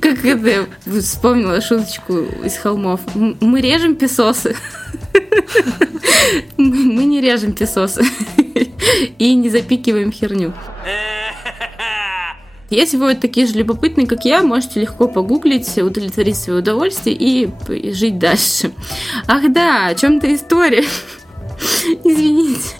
Как это, вспомнила шуточку из холмов. Мы режем песосы. Мы не режем песосы. И не запикиваем херню. Если вы такие же любопытные, как я, можете легко погуглить, удовлетворить свое удовольствие и жить дальше. Ах да, о чем-то история. Извините.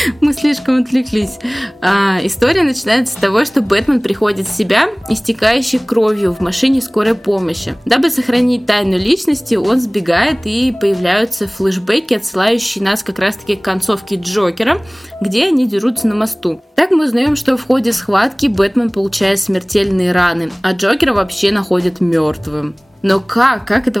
Мы слишком отвлеклись. А, история начинается с того, что Бэтмен приходит в себя, истекающий кровью в машине скорой помощи. Дабы сохранить тайну личности, он сбегает и появляются флешбеки, отсылающие нас как раз-таки к концовке Джокера, где они дерутся на мосту. Так мы узнаем, что в ходе схватки Бэтмен получает смертельные раны, а Джокера вообще находят мертвым. Но как? Как это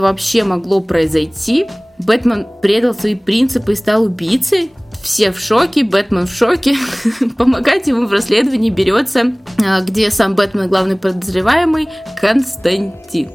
вообще могло произойти? Бэтмен предал свои принципы и стал убийцей? Все в шоке, Бэтмен в шоке. Помогать ему в расследовании берется, а, где сам Бэтмен главный подозреваемый Константин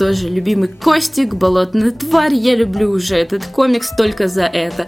тоже любимый Костик, Болотная тварь. Я люблю уже этот комикс только за это,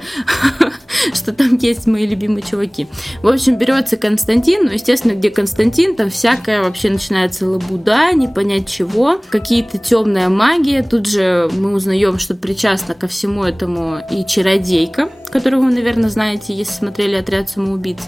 что там есть мои любимые чуваки. В общем, берется Константин, ну, естественно, где Константин, там всякое вообще начинается лабуда, не понять чего, какие-то темная магия. Тут же мы узнаем, что причастна ко всему этому и чародейка, которую вы, наверное, знаете, если смотрели «Отряд самоубийц».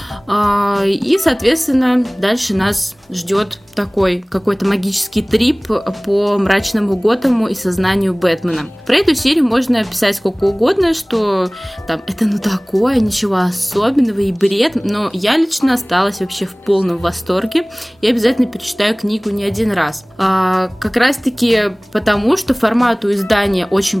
А, и, соответственно, дальше нас ждет такой какой-то магический трип по мрачному Готэму и сознанию Бэтмена. Про эту серию можно писать сколько угодно, что там это ну такое, ничего особенного и бред, но я лично осталась вообще в полном восторге и обязательно перечитаю книгу не один раз. А, как раз таки потому, что формат у издания очень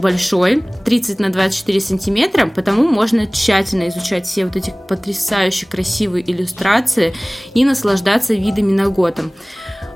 большой, 30 на 24 сантиметра, потому можно тщательно изучать все вот эти потрясающе красивые иллюстрации и наслаждаться видами на Готэм.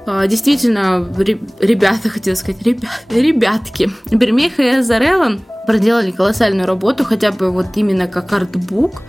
А, действительно, ребята, хотела сказать, ребят, ребятки, Бермеха и Азарелла проделали колоссальную работу, хотя бы вот именно как артбук.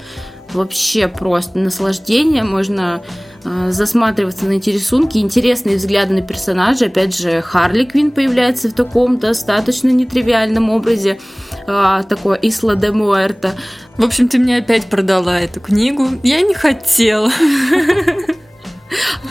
Вообще просто наслаждение, можно э, засматриваться на эти рисунки, интересные взгляды на персонажа. Опять же, Харли Квин появляется в таком достаточно нетривиальном образе, э, такое Исла де Муэрта. В общем, ты мне опять продала эту книгу. Я не хотела.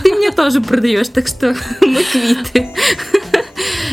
Ты мне тоже продаешь, так что мы квиты.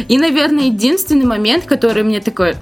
И, наверное, единственный момент, который мне такой,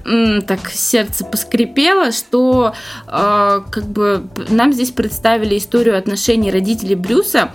так сердце поскрипело, что э, как бы нам здесь представили историю отношений родителей Брюса,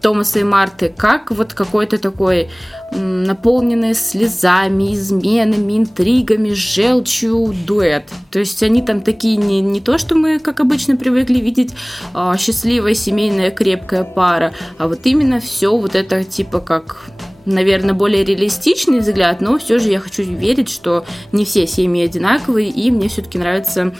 Томаса и Марты, как вот какой-то такой наполненный слезами, изменами, интригами, желчью дуэт. То есть они там такие не, не то, что мы, как обычно, привыкли видеть а, счастливая семейная крепкая пара, а вот именно все вот это типа как наверное, более реалистичный взгляд, но все же я хочу верить, что не все семьи одинаковые, и мне все-таки нравится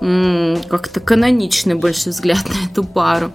как-то каноничный больше взгляд на эту пару.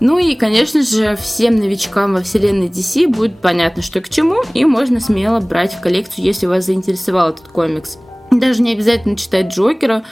Ну и, конечно же, всем новичкам во вселенной DC будет понятно, что к чему, и можно смело брать в коллекцию, если вас заинтересовал этот комикс. Даже не обязательно читать Джокера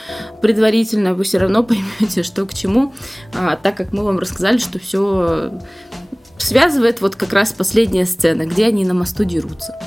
предварительно, вы все равно поймете, что к чему, а, так как мы вам рассказали, что все связывает вот как раз последняя сцена, где они на мосту дерутся.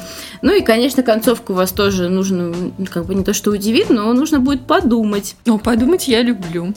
Ну и, конечно, концовку вас тоже нужно, как бы не то что удивит, но нужно будет подумать. Ну, подумать я люблю.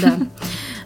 Да.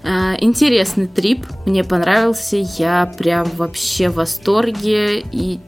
А, интересный трип, мне понравился, я прям вообще в восторге и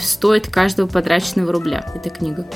стоит каждого потраченного рубля эта книга.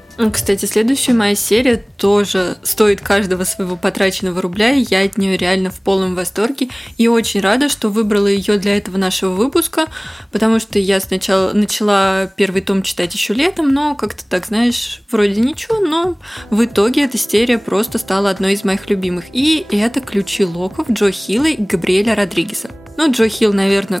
Кстати, следующая моя серия тоже стоит каждого своего потраченного рубля, и я от нее реально в полном восторге. И очень рада, что выбрала ее для этого нашего выпуска, потому что я сначала начала первый том читать еще летом, но как-то так, знаешь, вроде ничего, но в итоге эта серия просто стала одной из моих любимых. И это «Ключи локов» Джо Хилла и Габриэля Родригеса. Ну, Джо Хилл, наверное,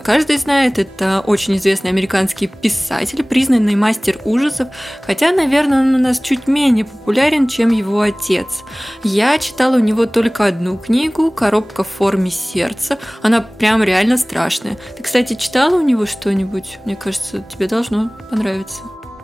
каждый знает. Это очень известный американский писатель, признанный мастер ужасов. Хотя, наверное, он у нас чуть менее популярен, чем его отец. Я читала у него только одну книгу «Коробка в форме сердца». Она прям реально страшная. Ты, кстати, читала у него что-нибудь? Мне кажется, тебе должно понравиться.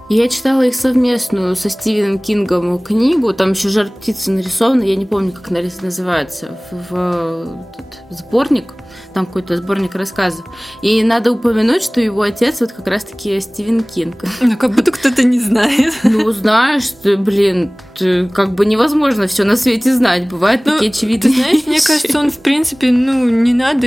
Я читала их совместную со Стивеном Кингом книгу, там еще жар птицы нарисована, я не помню, как называется, в, в этот сборник, там какой-то сборник рассказов. И надо упомянуть, что его отец вот как раз-таки Стивен Кинг. Ну, как будто кто-то не знает. Ну, знаешь, ты, блин, ты, как бы невозможно все на свете знать, бывают ну, такие очевидные Ты знаешь, мне кажется, он, в принципе, ну, не надо...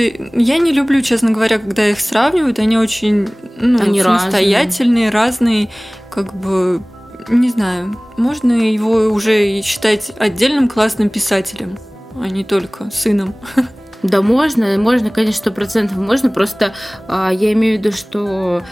Я не люблю, честно говоря, когда их сравнивают, они очень ну, они самостоятельные, разные. разные как бы, не знаю, можно его уже считать отдельным классным писателем, а не только сыном. Да, можно, можно, конечно, сто процентов можно, просто а, я имею в виду, что,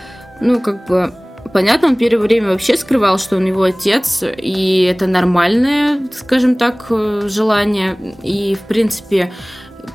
ну, как бы, понятно, он первое время вообще скрывал, что он его отец, и это нормальное, скажем так, э, желание, и, в принципе,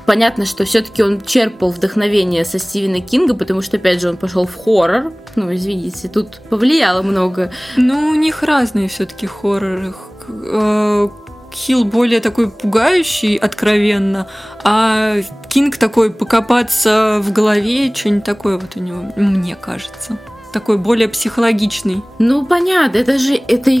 понятно, что все-таки он черпал вдохновение со Стивена Кинга, потому что, опять же, он пошел в хоррор. Ну, извините, тут повлияло много. Ну, у них разные все-таки хорроры. Э, Хилл более такой пугающий, откровенно, а Кинг такой покопаться в голове, что-нибудь такое вот у него, мне кажется такой более психологичный. Ну, понятно, это же это и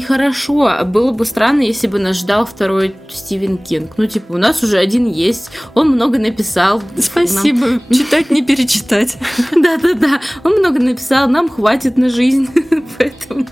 хорошо. Было бы странно, если бы нас ждал второй Стивен Кинг. Ну, типа, у нас уже один есть, он много написал. Спасибо, нам... читать не перечитать. Да-да-да, он много написал, нам хватит на жизнь, поэтому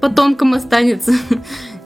потомкам останется.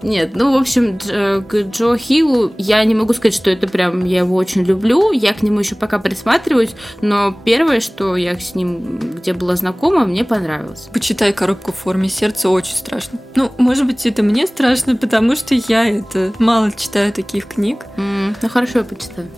Нет, ну, в общем, к Джо Хиллу я не могу сказать, что это прям, я его очень люблю, я к нему еще пока присматриваюсь, но первое, что я с ним, где была знакома, мне понравилось. Почитай коробку в форме сердца, очень страшно. Ну, может быть, это мне страшно, потому что я это мало читаю таких книг. Mm, ну, хорошо, я почитаю.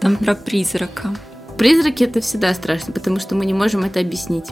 Там про призрака. Призраки это всегда страшно, потому что мы не можем это объяснить.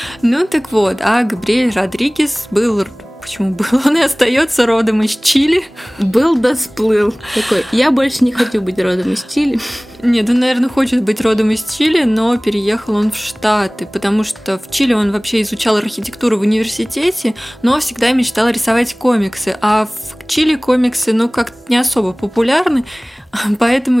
Ну так вот, а Габриэль Родригес был почему был, он и остается родом из Чили. Был да сплыл. Такой, я больше не хочу быть родом из Чили. Нет, он, наверное, хочет быть родом из Чили, но переехал он в Штаты, потому что в Чили он вообще изучал архитектуру в университете, но всегда мечтал рисовать комиксы, а в Чили комиксы, ну, как не особо популярны, Поэтому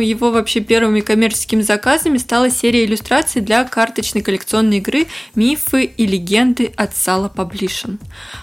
его вообще первыми коммерческими заказами стала серия иллюстраций для карточной коллекционной игры «Мифы и легенды от Сала Паблишн».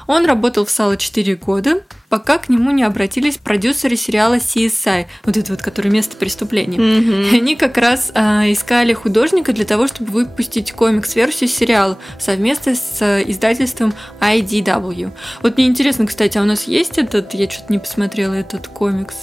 Он работал в Сала 4 года, пока к нему не обратились продюсеры сериала CSI, вот это вот, который место преступления. Mm-hmm. Они как раз а, искали художника для того, чтобы выпустить комикс-версию сериала совместно с а, издательством IDW. Вот мне интересно, кстати, а у нас есть этот, я что-то не посмотрела этот комикс.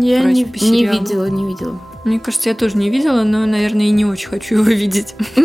Я не, не видела, не видела. Мне кажется, я тоже не видела, но, наверное, и не очень хочу его видеть.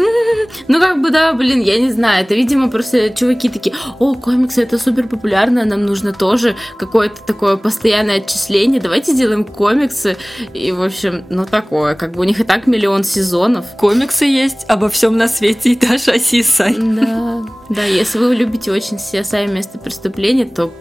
Ну, как бы, да, блин, я не знаю. Это, видимо, просто чуваки такие, о, комиксы, это супер популярно, нам нужно тоже какое-то такое постоянное отчисление. Давайте сделаем комиксы. И, в общем, ну, такое. Как бы у них и так миллион сезонов. Комиксы есть обо всем на свете, и даже о CSI. Да, да, если вы любите очень CSI место преступления, то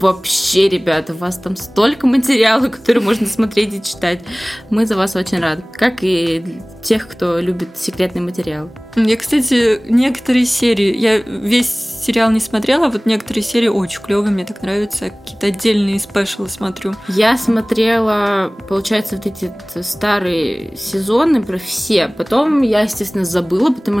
вообще, ребята, у вас там столько материала, который можно смотреть и читать. Мы за вас очень рады. Как и тех, кто любит секретный материал. Я, кстати, некоторые серии, я весь сериал не смотрела, а вот некоторые серии очень клевые, мне так нравятся, какие-то отдельные спешалы смотрю. Я смотрела, получается, вот эти старые сезоны про все, потом я, естественно, забыла, потому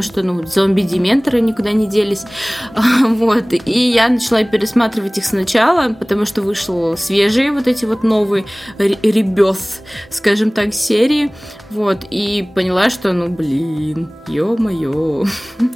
что, ну, зомби-дементоры никуда не делись, вот, и я начала пересматривать их сначала, потому что вышел свежие вот эти вот новые ребес, скажем так, серии, вот, и поняла, что, ну, блин, ё-моё.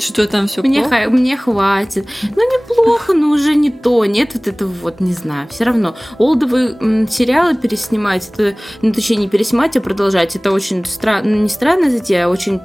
Что там все мне, плохо? Мне хватит. Ну, неплохо, но уже не то. Нет вот этого вот, не знаю. Все равно. Олдовые сериалы переснимать, это, ну, точнее, не переснимать, а продолжать, это очень странно, ну, не странная затея, а очень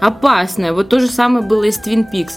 опасная. Вот то же самое было и с Twin Peaks.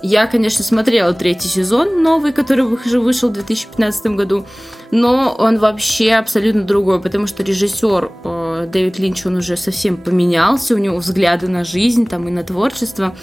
Я, конечно, смотрела третий сезон новый, который вышел в 2015 году, но он вообще абсолютно другой, потому что режиссер э, Дэвид Линч, он уже совсем поменялся, у него взгляды на жизнь там и на творчество.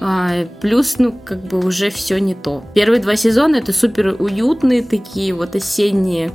А, плюс, ну, как бы уже все не то. Первые два сезона это супер уютные такие вот осенние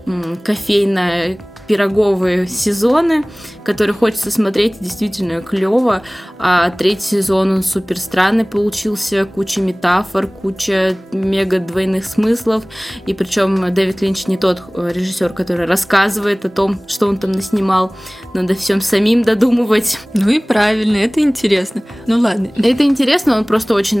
кофейная пироговые сезоны, которые хочется смотреть, действительно клево. А третий сезон, он супер странный получился, куча метафор, куча мега двойных смыслов. И причем Дэвид Линч не тот э, режиссер, который рассказывает о том, что он там наснимал. Надо всем самим додумывать. Ну и правильно, это интересно. Ну ладно. Это интересно, он просто очень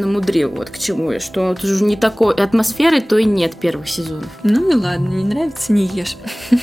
намудрил, вот к чему я, что вот уже не такой атмосферы, то и нет первых сезонов. Ну и ладно, не нравится, не ешь.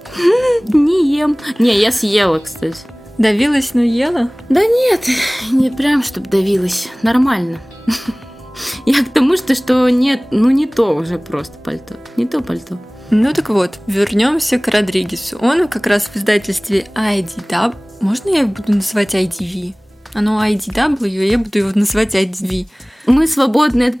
Не ем. Не, я съела, кстати. Давилась, но ела? Да нет, не прям, чтобы давилась. Нормально. Я к тому, что, что нет, ну не то уже просто пальто. Не то пальто. Ну так вот, вернемся к Родригесу. Он как раз в издательстве IDW. Можно я буду называть IDV? Оно IDW, я буду его называть IDV. Мы свободны от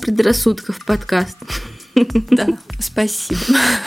предрассудков подкаст. Да, спасибо.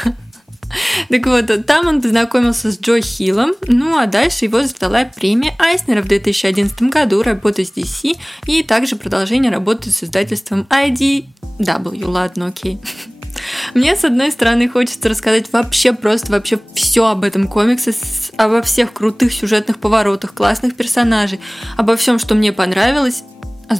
Так вот, там он познакомился с Джо Хиллом, ну а дальше его ждала премия Айснера в 2011 году, работа с DC и также продолжение работы с издательством IDW, ладно, окей. Мне, с одной стороны, хочется рассказать вообще просто вообще все об этом комиксе, обо всех крутых сюжетных поворотах, классных персонажей, обо всем, что мне понравилось, а с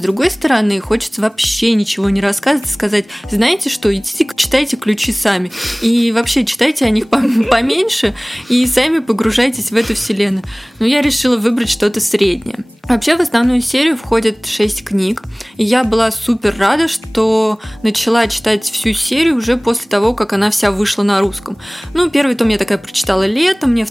другой стороны, хочется вообще ничего не рассказывать, сказать, знаете что, идите читайте ключи сами. И вообще читайте о них поменьше и сами погружайтесь в эту вселенную. Но я решила выбрать что-то среднее. Вообще в основную серию входит 6 книг, и я была супер рада, что начала читать всю серию уже после того, как она вся вышла на русском. Ну, первый том я такая прочитала летом, мне в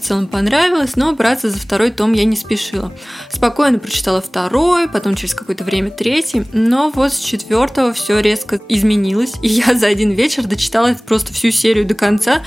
целом понравилось, но браться за второй том я не спешила. Спокойно прочитала второй, потом через какое-то время третий, но вот с четвертого все резко изменилось, и я за один вечер дочитала просто всю серию до конца,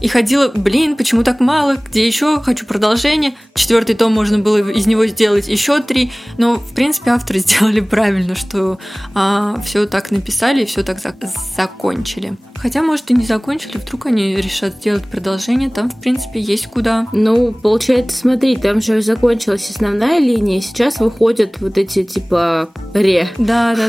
и ходила, блин, почему так мало, где еще, хочу продолжение. Четвертый том можно было из него сделать еще три, но, в принципе, авторы сделали правильно, что а, все так написали и все так за- закончили. Хотя, может, и не закончили, вдруг они решат сделать продолжение, там, в принципе, есть куда. Ну, получается, смотри, там же закончилась основная линия, сейчас выходят вот эти, типа, ре. Да, да,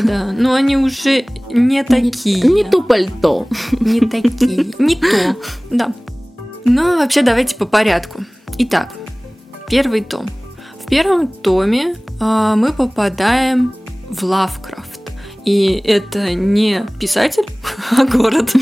да. Но они уже не такие. Не, не то пальто. Не такие. Не то. Да. Ну, вообще, давайте по порядку. Итак, первый том. В первом томе э, мы попадаем в Лавкрафт. И это не писатель, а город.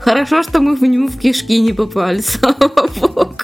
Хорошо, что мы в него в кишки не попали, слава богу.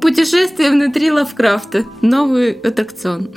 Путешествие внутри Лавкрафта. Новый аттракцион.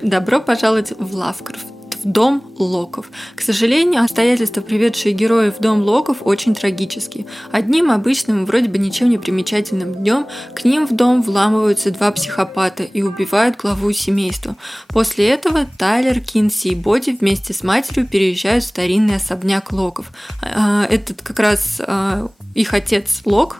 Добро пожаловать в Лавкрафт дом Локов. К сожалению, обстоятельства, приведшие героев в дом Локов, очень трагические. Одним обычным, вроде бы ничем не примечательным днем к ним в дом вламываются два психопата и убивают главу семейства. После этого Тайлер, Кинси и Боди вместе с матерью переезжают в старинный особняк Локов. А, этот как раз а, их отец Лок,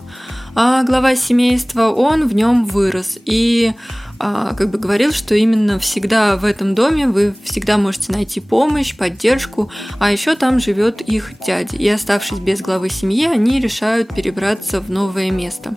а глава семейства, он в нем вырос. И как бы говорил, что именно всегда в этом доме вы всегда можете найти помощь, поддержку, а еще там живет их дядя. И оставшись без главы семьи, они решают перебраться в новое место.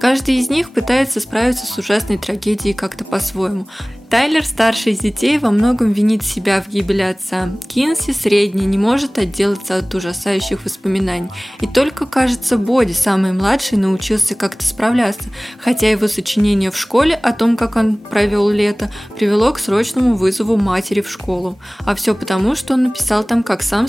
Каждый из них пытается справиться с ужасной трагедией как-то по-своему. Тайлер, старший из детей, во многом винит себя в гибели отца. Кинси, средний, не может отделаться от ужасающих воспоминаний. И только, кажется, Боди, самый младший, научился как-то справляться, хотя его сочинение в школе о том, как он провел лето, привело к срочному вызову матери в школу. А все потому, что он написал там, как сам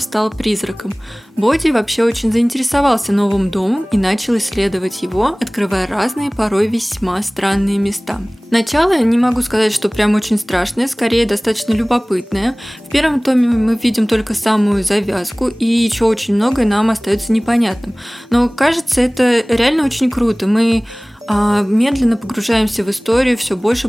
стал призраком. Боди вообще очень заинтересовался новым домом и начал исследовать его, открывая разные, порой весьма странные места. Начало не могу сказать, что прям очень страшное, скорее достаточно любопытное. В первом томе мы видим только самую завязку, и еще очень многое нам остается непонятным. Но кажется, это реально очень круто. Мы медленно погружаемся в историю, все больше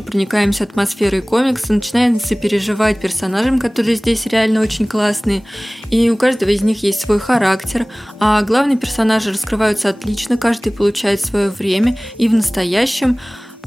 проникаемся атмосферой комикса, начинаем сопереживать персонажам, которые здесь реально очень классные, и у каждого из них есть свой характер, а главные персонажи раскрываются отлично, каждый получает свое время, и в настоящем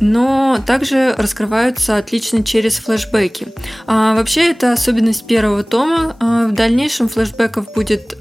но также раскрываются отлично через флешбеки. А, вообще это особенность первого тома. А, в дальнейшем флешбеков будет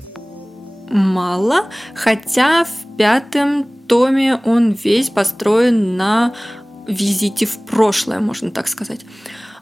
мало, хотя в пятом томе он весь построен на визите в прошлое, можно так сказать.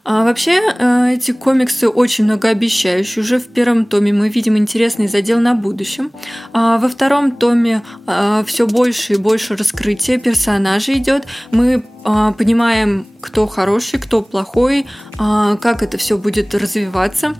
А вообще, э, эти комиксы очень многообещающие. Уже в первом томе мы видим интересный задел на будущем. А во втором томе э, все больше и больше раскрытия персонажей идет. Мы э, понимаем, кто хороший, кто плохой, как это все будет развиваться.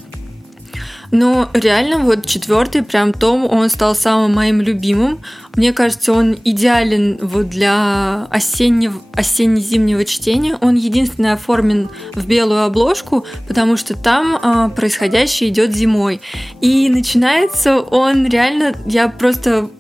Но реально вот четвертый прям том, он стал самым моим любимым. Мне кажется, он идеален вот для осеннего, осенне-зимнего чтения. Он единственный оформлен в белую обложку, потому что там а, происходящее идет зимой. И начинается он реально, я просто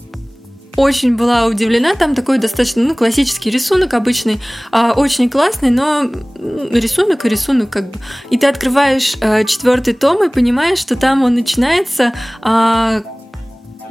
очень была удивлена. Там такой достаточно ну, классический рисунок обычный, а, очень классный, но рисунок и рисунок как бы. И ты открываешь а, четвертый том и понимаешь, что там он начинается а,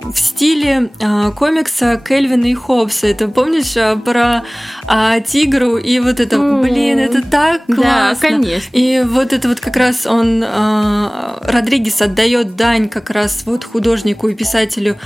в стиле а, комикса Кельвина и Хоббса. Это помнишь а, про а, тигру и вот это, блин, это так классно. Да, конечно. И вот это вот как раз он а, Родригес отдает дань как раз вот художнику и писателю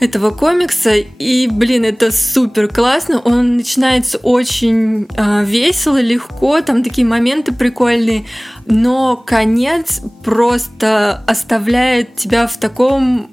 этого комикса. И, блин, это супер классно. Он начинается очень э, весело, легко, там такие моменты прикольные. Но конец просто оставляет тебя в таком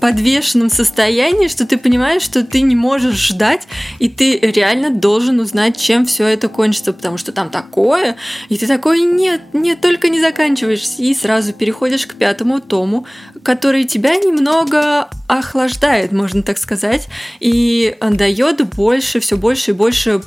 подвешенном состоянии, что ты понимаешь, что ты не можешь ждать, и ты реально должен узнать, чем все это кончится, потому что там такое, и ты такой, нет, нет, только не заканчиваешь, и сразу переходишь к пятому тому, который тебя немного охлаждает, можно так сказать, и дает больше, все больше и больше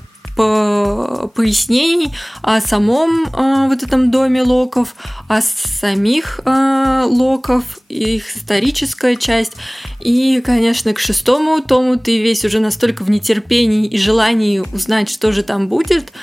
пояснений о самом э, вот этом доме Локов, о самих э, Локов, их историческая часть. И, конечно, к шестому тому ты весь уже настолько в нетерпении и желании узнать, что же там будет,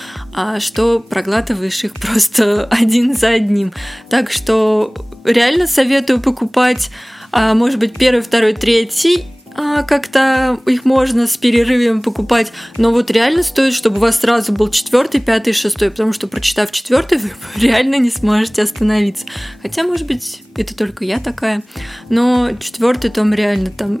а что проглатываешь их просто один за одним. Так что реально советую покупать, а, может быть, первый, второй, третий а, как-то их можно с перерывами покупать, но вот реально стоит, чтобы у вас сразу был четвертый, пятый, шестой, потому что прочитав четвертый, вы реально не сможете остановиться. Хотя, может быть, это только я такая, но четвертый том реально там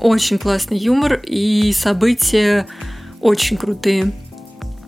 очень классный юмор и события очень крутые.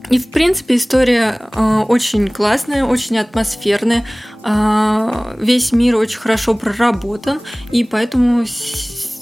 И, в принципе, история э, очень классная, очень атмосферная. Э, весь мир очень хорошо проработан, и поэтому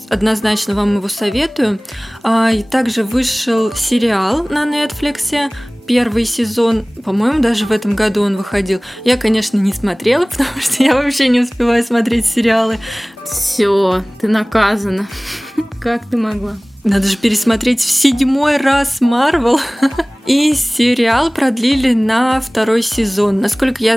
однозначно вам его советую. А, и также вышел сериал на Netflix, первый сезон, по-моему, даже в этом году он выходил. Я, конечно, не смотрела, потому что я вообще не успеваю смотреть сериалы. Все, ты наказана. Как ты могла? Надо же пересмотреть в седьмой раз Марвел. И сериал продлили на второй сезон. Насколько я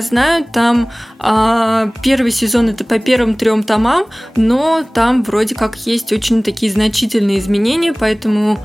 знаю, там а, первый сезон это по первым трем томам, но там вроде как есть очень такие значительные изменения, поэтому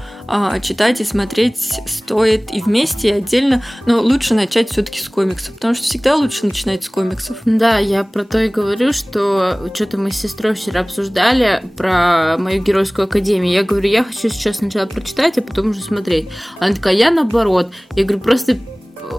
читать и смотреть стоит и вместе, и отдельно. Но лучше начать все-таки с комиксов, потому что всегда лучше начинать с комиксов. Да, я про то и говорю, что что-то мы с сестрой вчера обсуждали про мою геройскую академию. Я говорю, я хочу сейчас сначала прочитать, а потом уже смотреть. Она такая, я наоборот. Я говорю, просто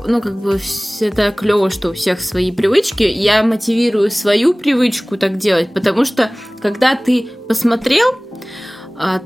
ну, как бы это клево, что у всех свои привычки. Я мотивирую свою привычку так делать, потому что когда ты посмотрел, а,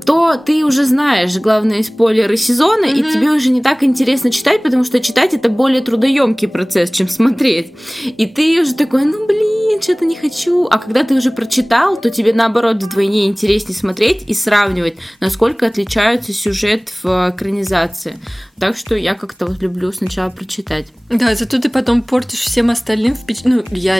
то ты уже знаешь главные спойлеры сезона, mm-hmm. и тебе уже не так интересно читать, потому что читать это более трудоемкий процесс, чем смотреть. И ты уже такой, ну блин, что-то не хочу. А когда ты уже прочитал, то тебе наоборот вдвойне интереснее смотреть и сравнивать, насколько отличаются сюжет в экранизации. Так что я как-то вот люблю сначала прочитать. Да, зато ты потом портишь всем остальным впечатление. Ну, я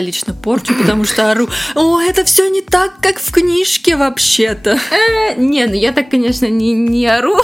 лично порчу, потому что ору. О, это все не так, как в книжке вообще-то. Э, не, ну я так, конечно, не, не ору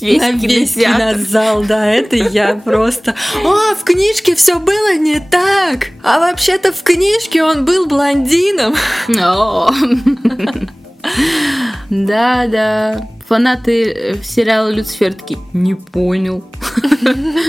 на весь кинозал, да, это я просто. О, в книжке все было не так. А вообще-то в книжке он был блондином. Да, да фанаты э, сериала Люцифер такие, не понял.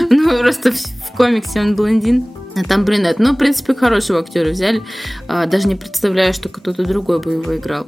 Ну, просто в комиксе он блондин. А там брюнет. Ну, в принципе, хорошего актера взяли. А, даже не представляю, что кто-то другой бы его играл.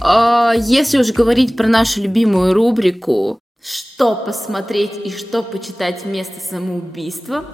А, если уже говорить про нашу любимую рубрику «Что посмотреть и что почитать вместо самоубийства»,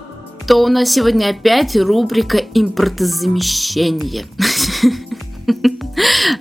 то у нас сегодня опять рубрика «Импортозамещение».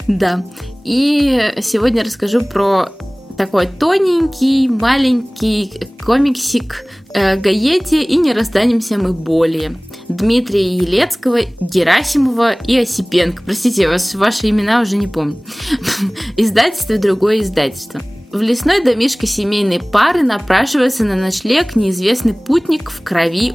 Да. И сегодня расскажу про такой тоненький, маленький комиксик э, Гаети и «Не расстанемся мы более». Дмитрия Елецкого, Герасимова и Осипенко. Простите, вас, ваши имена уже не помню. Издательство другое издательство. В лесной домишке семейной пары напрашивается на ночлег неизвестный путник в крови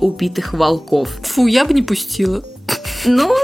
убитых волков. Фу, я бы не пустила. Ну,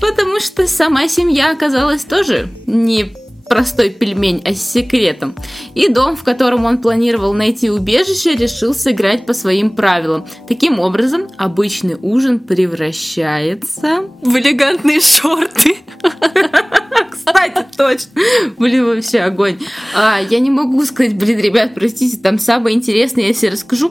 потому что сама семья оказалась тоже не простой пельмень, а с секретом. И дом, в котором он планировал найти убежище, решил сыграть по своим правилам. Таким образом, обычный ужин превращается... В элегантные шорты. Кстати, точно. Блин, вообще огонь. А, я не могу сказать, блин, ребят, простите, там самое интересное, если расскажу,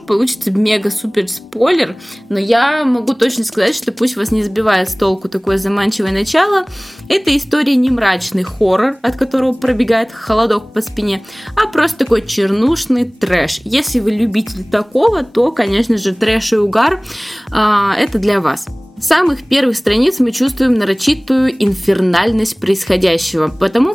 получится мега-супер спойлер, но я могу точно сказать, что пусть вас не сбивает с толку такое заманчивое начало. Это история не мрачный хоррор, от которого пробегает холодок по спине, а просто такой чернушный трэш. Если вы любитель такого, то, конечно же, трэш и угар а, это для вас. С самых первых страниц мы чувствуем нарочитую инфернальность происходящего, потому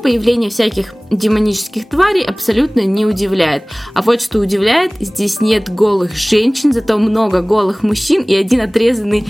появление всяких демонических тварей абсолютно не удивляет. А вот что удивляет, здесь нет голых женщин, зато много голых мужчин и один отрезанный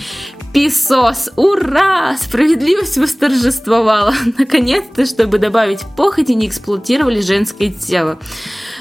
Писос! Ура! Справедливость восторжествовала. Наконец-то, чтобы добавить похоти, не эксплуатировали женское тело.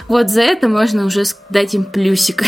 Вот за это можно уже дать им плюсик.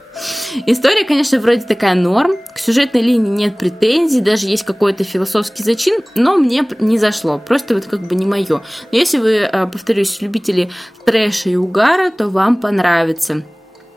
История, конечно, вроде такая норм. К сюжетной линии нет претензий, даже есть какой-то философский зачин, но мне не зашло. Просто вот как бы не мое. Но если вы, а, повторюсь, любители трэша и угара, то вам понравится.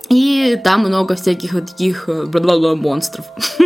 И там много всяких вот таких э, бла-бла-бла монстров.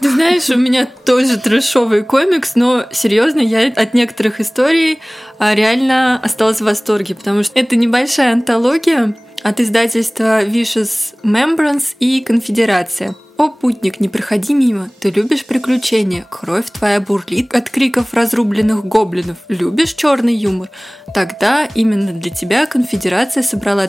Ты знаешь, у меня тоже трэшовый комикс, но серьезно, я от некоторых историй а, реально осталась в восторге, потому что это небольшая антология, от издательства Vicious Membrance и Конфедерация. О, путник, не проходи мимо. Ты любишь приключения. Кровь твоя бурлит от криков разрубленных гоблинов. Любишь черный юмор? Тогда именно для тебя Конфедерация собрала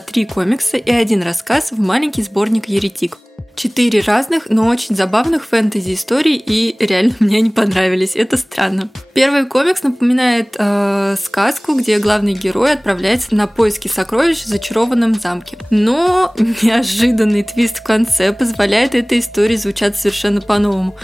три комикса и один рассказ в маленький сборник «Еретик» четыре разных, но очень забавных фэнтези историй, и реально мне они понравились. Это странно. Первый комикс напоминает э, сказку, где главный герой отправляется на поиски сокровищ в зачарованном замке. Но неожиданный твист в конце позволяет этой истории звучать совершенно по-новому.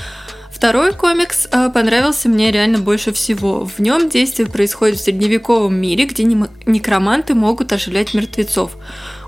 Второй комикс э, понравился мне реально больше всего. В нем действие происходит в средневековом мире, где некроманты могут оживлять мертвецов.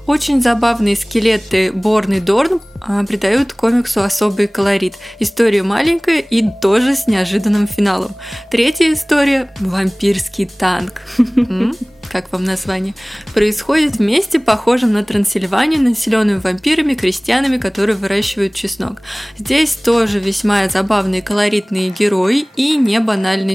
Очень забавные скелеты Борн и Дорн а, придают комиксу особый колорит. История маленькая и тоже с неожиданным финалом. Третья история – вампирский танк как вам название, происходит в месте, похожем на Трансильванию, населенную вампирами, крестьянами, которые выращивают чеснок. Здесь тоже весьма забавные колоритные герои и не банальный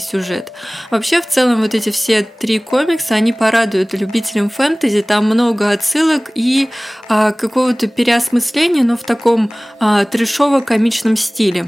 сюжет. Вообще, в целом, вот эти все три комикса, они порадуют любителям фэнтези, там много отсылок и а, какого-то переосмысления, но в таком а, трешово-комичном стиле.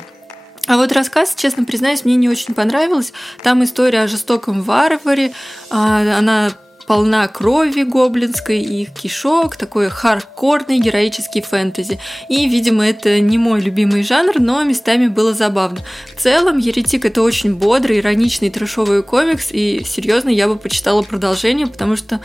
А вот рассказ, честно признаюсь, мне не очень понравилось. Там история о жестоком варваре, а, она полна крови гоблинской и кишок, такой хардкорный героический фэнтези. И, видимо, это не мой любимый жанр, но местами было забавно. В целом, Еретик это очень бодрый, ироничный трешовый комикс, и серьезно, я бы почитала продолжение, потому что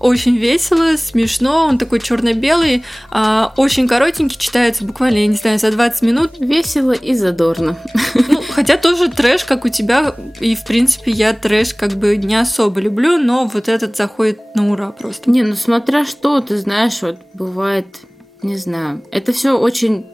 очень весело, смешно, он такой черно-белый, а, очень коротенький, читается буквально, я не знаю, за 20 минут. Весело и задорно. Ну, хотя тоже трэш, как у тебя, и в принципе я трэш как бы не особо люблю, но вот этот заходит на ура просто. Не, ну смотря что, ты знаешь, вот бывает, не знаю, это все очень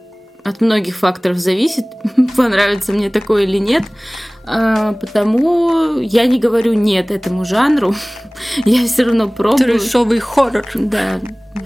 от многих факторов зависит, понравится мне такое или нет. А, потому я не говорю нет этому жанру. я все равно пробую. Трешовый хоррор. Да,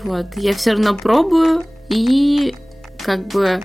вот. Я все равно пробую и как бы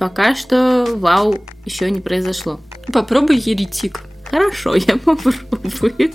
пока что вау еще не произошло. Попробуй еретик. Хорошо, я попробую.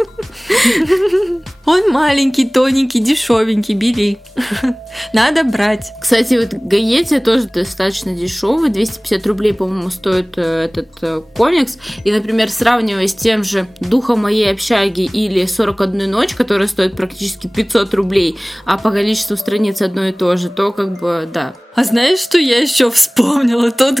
Он маленький, тоненький, дешевенький, бери. Надо брать. Кстати, вот Гаетия тоже достаточно дешевый, 250 рублей, по-моему, стоит э, этот э, комикс. И, например, сравнивая с тем же «Духом моей общаги» или «41 ночь», которая стоит практически 500 рублей, а по количеству страниц одно и то же, то как бы, да, а знаешь, что я еще вспомнила? Тот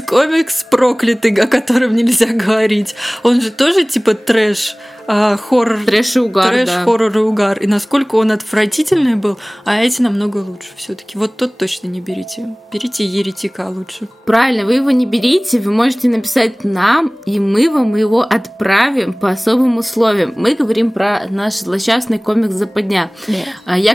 комикс проклятый, о котором нельзя говорить. Он же тоже типа трэш а, хоррор. Трэш и угар, Трэш, да. хоррор и угар. И насколько он отвратительный был, а эти намного лучше все таки Вот тот точно не берите. Берите еретика лучше. Правильно, вы его не берите, вы можете написать нам, и мы вам его отправим по особым условиям. Мы говорим про наш злосчастный комикс «Западня». Yeah. Я,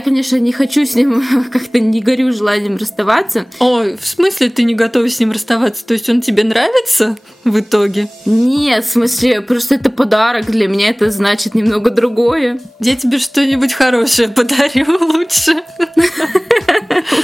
конечно, не хочу с ним, как-то не горю желанием расставаться. Ой, в смысле ты не готова с ним расставаться? То есть он тебе нравится в итоге? Нет, в смысле, просто это подарок для меня, это это значит немного другое. Я тебе что-нибудь хорошее подарю лучше.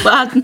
Ладно.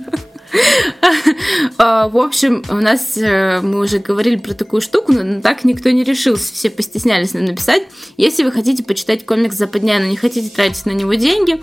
А, в общем, у нас э, мы уже говорили про такую штуку, но так никто не решился. Все постеснялись нам написать. Если вы хотите почитать комикс «Западня», но не хотите тратить на него деньги,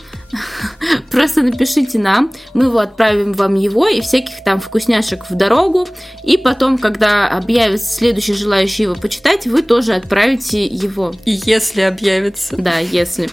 просто напишите нам. Мы его отправим вам его и всяких там вкусняшек в дорогу. И потом, когда объявится следующий желающий его почитать, вы тоже отправите его. И если объявится. Да, если.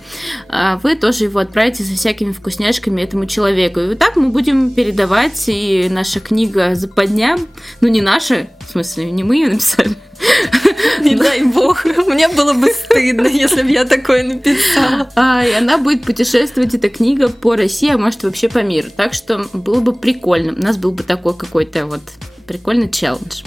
А, вы тоже его отправите со всякими вкусняшками этому человеку. И вот так мы будем передавать и наша книга «Западня», ну не наша, в смысле, не мы ее написали, не дай бог, мне было бы стыдно, если бы я такое написала. А, и она будет путешествовать, эта книга, по России, а может вообще по миру. Так что было бы прикольно. У нас был бы такой какой-то вот прикольный челлендж.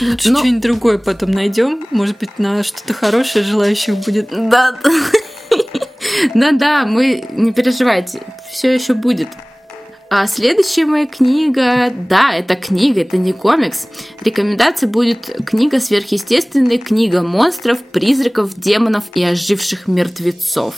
Лучше Но... что-нибудь другое потом найдем. Может быть, на что-то хорошее желающих будет. Да. Да-да, мы не переживайте, все еще будет. А следующая моя книга, да, это книга, это не комикс. Рекомендация будет книга сверхъестественная, книга монстров, призраков, демонов и оживших мертвецов.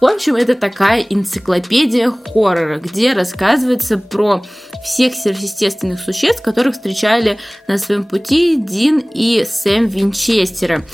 В общем, это такая энциклопедия хоррора, где рассказывается про всех сверхъестественных существ, которых встречали на своем пути Дин и Сэм Винчестера.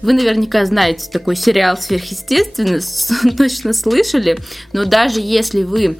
Вы наверняка знаете такой сериал «Сверхъестественное», точно слышали, но даже если вы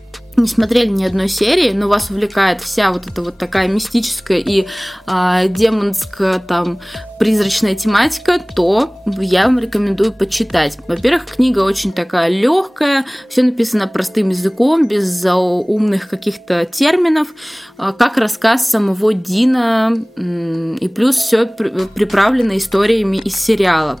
не смотрели ни одной серии, но вас увлекает вся вот эта вот такая мистическая и э, демонская там призрачная тематика, то я вам рекомендую почитать. Во-первых, книга очень такая легкая, все написано простым языком, без умных каких-то терминов, а, как рассказ самого Дина, и плюс все приправлено историями из сериала.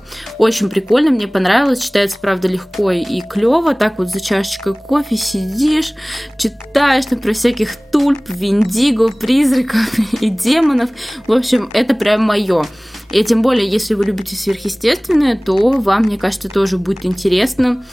Очень прикольно, мне понравилось, читается, правда, легко и клево, так вот за чашечкой кофе сидишь, читаешь, например, всяких тульп, виндиго, призраков и демонов. В общем, это прям мое. И тем более, если вы любите сверхъестественное, то вам, мне кажется, тоже будет интересно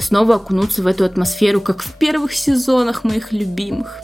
снова окунуться в эту атмосферу, как в первых сезонах моих любимых.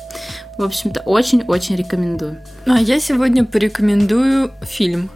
В общем-то, очень-очень рекомендую. А я сегодня порекомендую фильм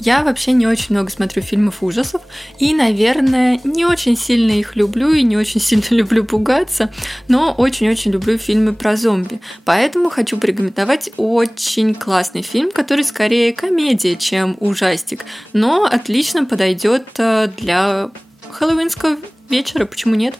я вообще не очень много смотрю фильмов ужасов и, наверное, не очень сильно их люблю и не очень сильно люблю пугаться, но очень-очень люблю фильмы про зомби. Поэтому хочу порекомендовать очень классный фильм, который скорее комедия, чем ужастик, но отлично подойдет э, для хэллоуинского вечера, почему нет?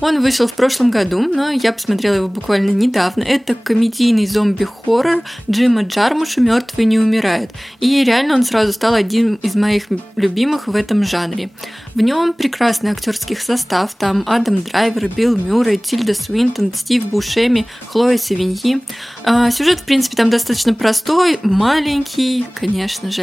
Он вышел в прошлом году, но я посмотрела его буквально недавно. Это комедийный зомби-хоррор Джима Джармуша «Мертвый не умирает». И реально он сразу стал одним из моих любимых в этом жанре. В нем прекрасный актерский состав, там Адам Драйвер, Билл Мюррей, Тильда Свинтон, Стив Бушеми, Хлоя Савиньи. А, сюжет, в принципе, там достаточно простой, маленький, конечно же,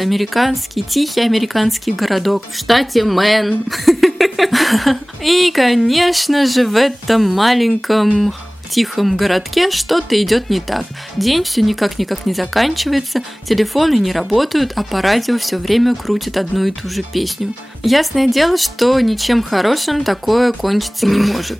американский, тихий американский городок. В штате Мэн. И, конечно же, в этом маленьком тихом городке что-то идет не так. День все никак-никак не заканчивается, телефоны не работают, а по радио все время крутят одну и ту же песню. Ясное дело, что ничем хорошим такое кончиться не может.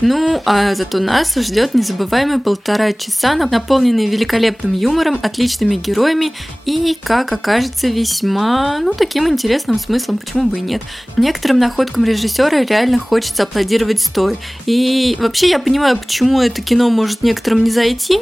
Ну, а зато нас ждет незабываемые полтора часа, наполненные великолепным юмором, отличными героями и, как окажется, весьма, ну, таким интересным смыслом, почему бы и нет. Некоторым находкам режиссера реально хочется аплодировать стой. И вообще я понимаю, почему это кино может некоторым не зайти,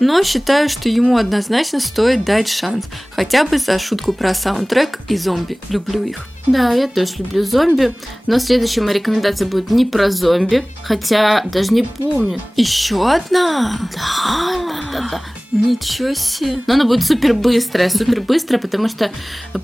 но считаю, что ему однозначно стоит дать шанс. Хотя бы за шутку про саундтрек и зомби. Люблю их. Да, я тоже люблю зомби, но следующая моя рекомендация будет не про зомби, хотя даже не помню. Еще одна? Да, да, да, да. Ничего себе. Но она будет супер быстрая, супер быстрая, потому что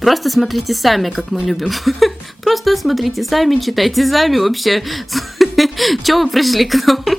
просто смотрите сами, как мы любим. Просто смотрите сами, читайте сами вообще. Чего вы пришли к нам?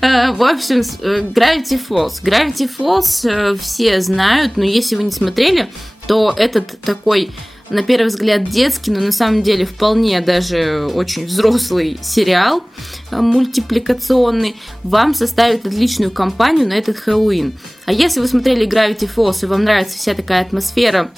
Э, в общем, э, Gravity Falls. Gravity Falls э, все знают, но если вы не смотрели, то этот такой на первый взгляд детский, но на самом деле вполне даже очень взрослый сериал э, мультипликационный, вам составит отличную компанию на этот Хэллоуин. А если вы смотрели Gravity Falls и вам нравится вся такая атмосфера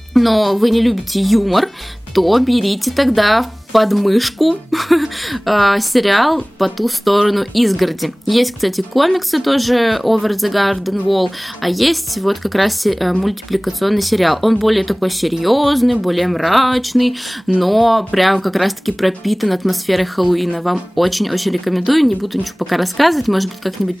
но вы не любите юмор, то берите тогда подмышку а, сериал «По ту сторону изгороди». Есть, кстати, комиксы тоже «Over the Garden Wall», а есть вот как раз э, мультипликационный сериал. Он более такой серьезный, более мрачный, но прям как раз-таки пропитан атмосферой Хэллоуина. Вам очень-очень рекомендую. Не буду ничего пока рассказывать, может быть, как-нибудь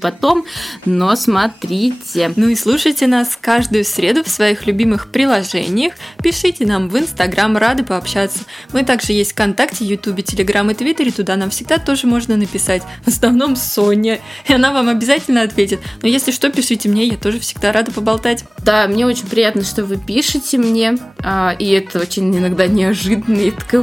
потом, но смотрите. Ну и слушайте нас каждую среду в своих любимых приложениях. Пишите нам в Инстаграм, рады по пообщаться. Мы также есть ВКонтакте, Ютубе, Телеграм и Твиттере, туда нам всегда тоже можно написать. В основном Соня, и она вам обязательно ответит. Но если что, пишите мне, я тоже всегда рада поболтать. Да, мне очень приятно, что вы пишете мне, а, и это очень иногда неожиданно, и такая,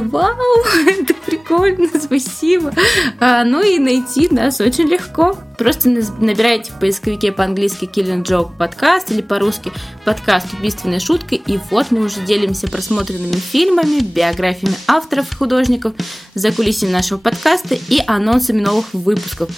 вау, это прикольно, спасибо. А, ну и найти нас очень легко. Просто набирайте в поисковике по-английски Killing Joke подкаст или по-русски подкаст «Убийственная шутка», и вот мы уже делимся просмотренными фильмами, биографиями авторов и художников, за кулисами нашего подкаста и анонсами новых выпусков.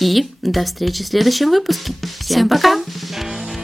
И до встречи в следующем выпуске. Всем, Всем пока! пока.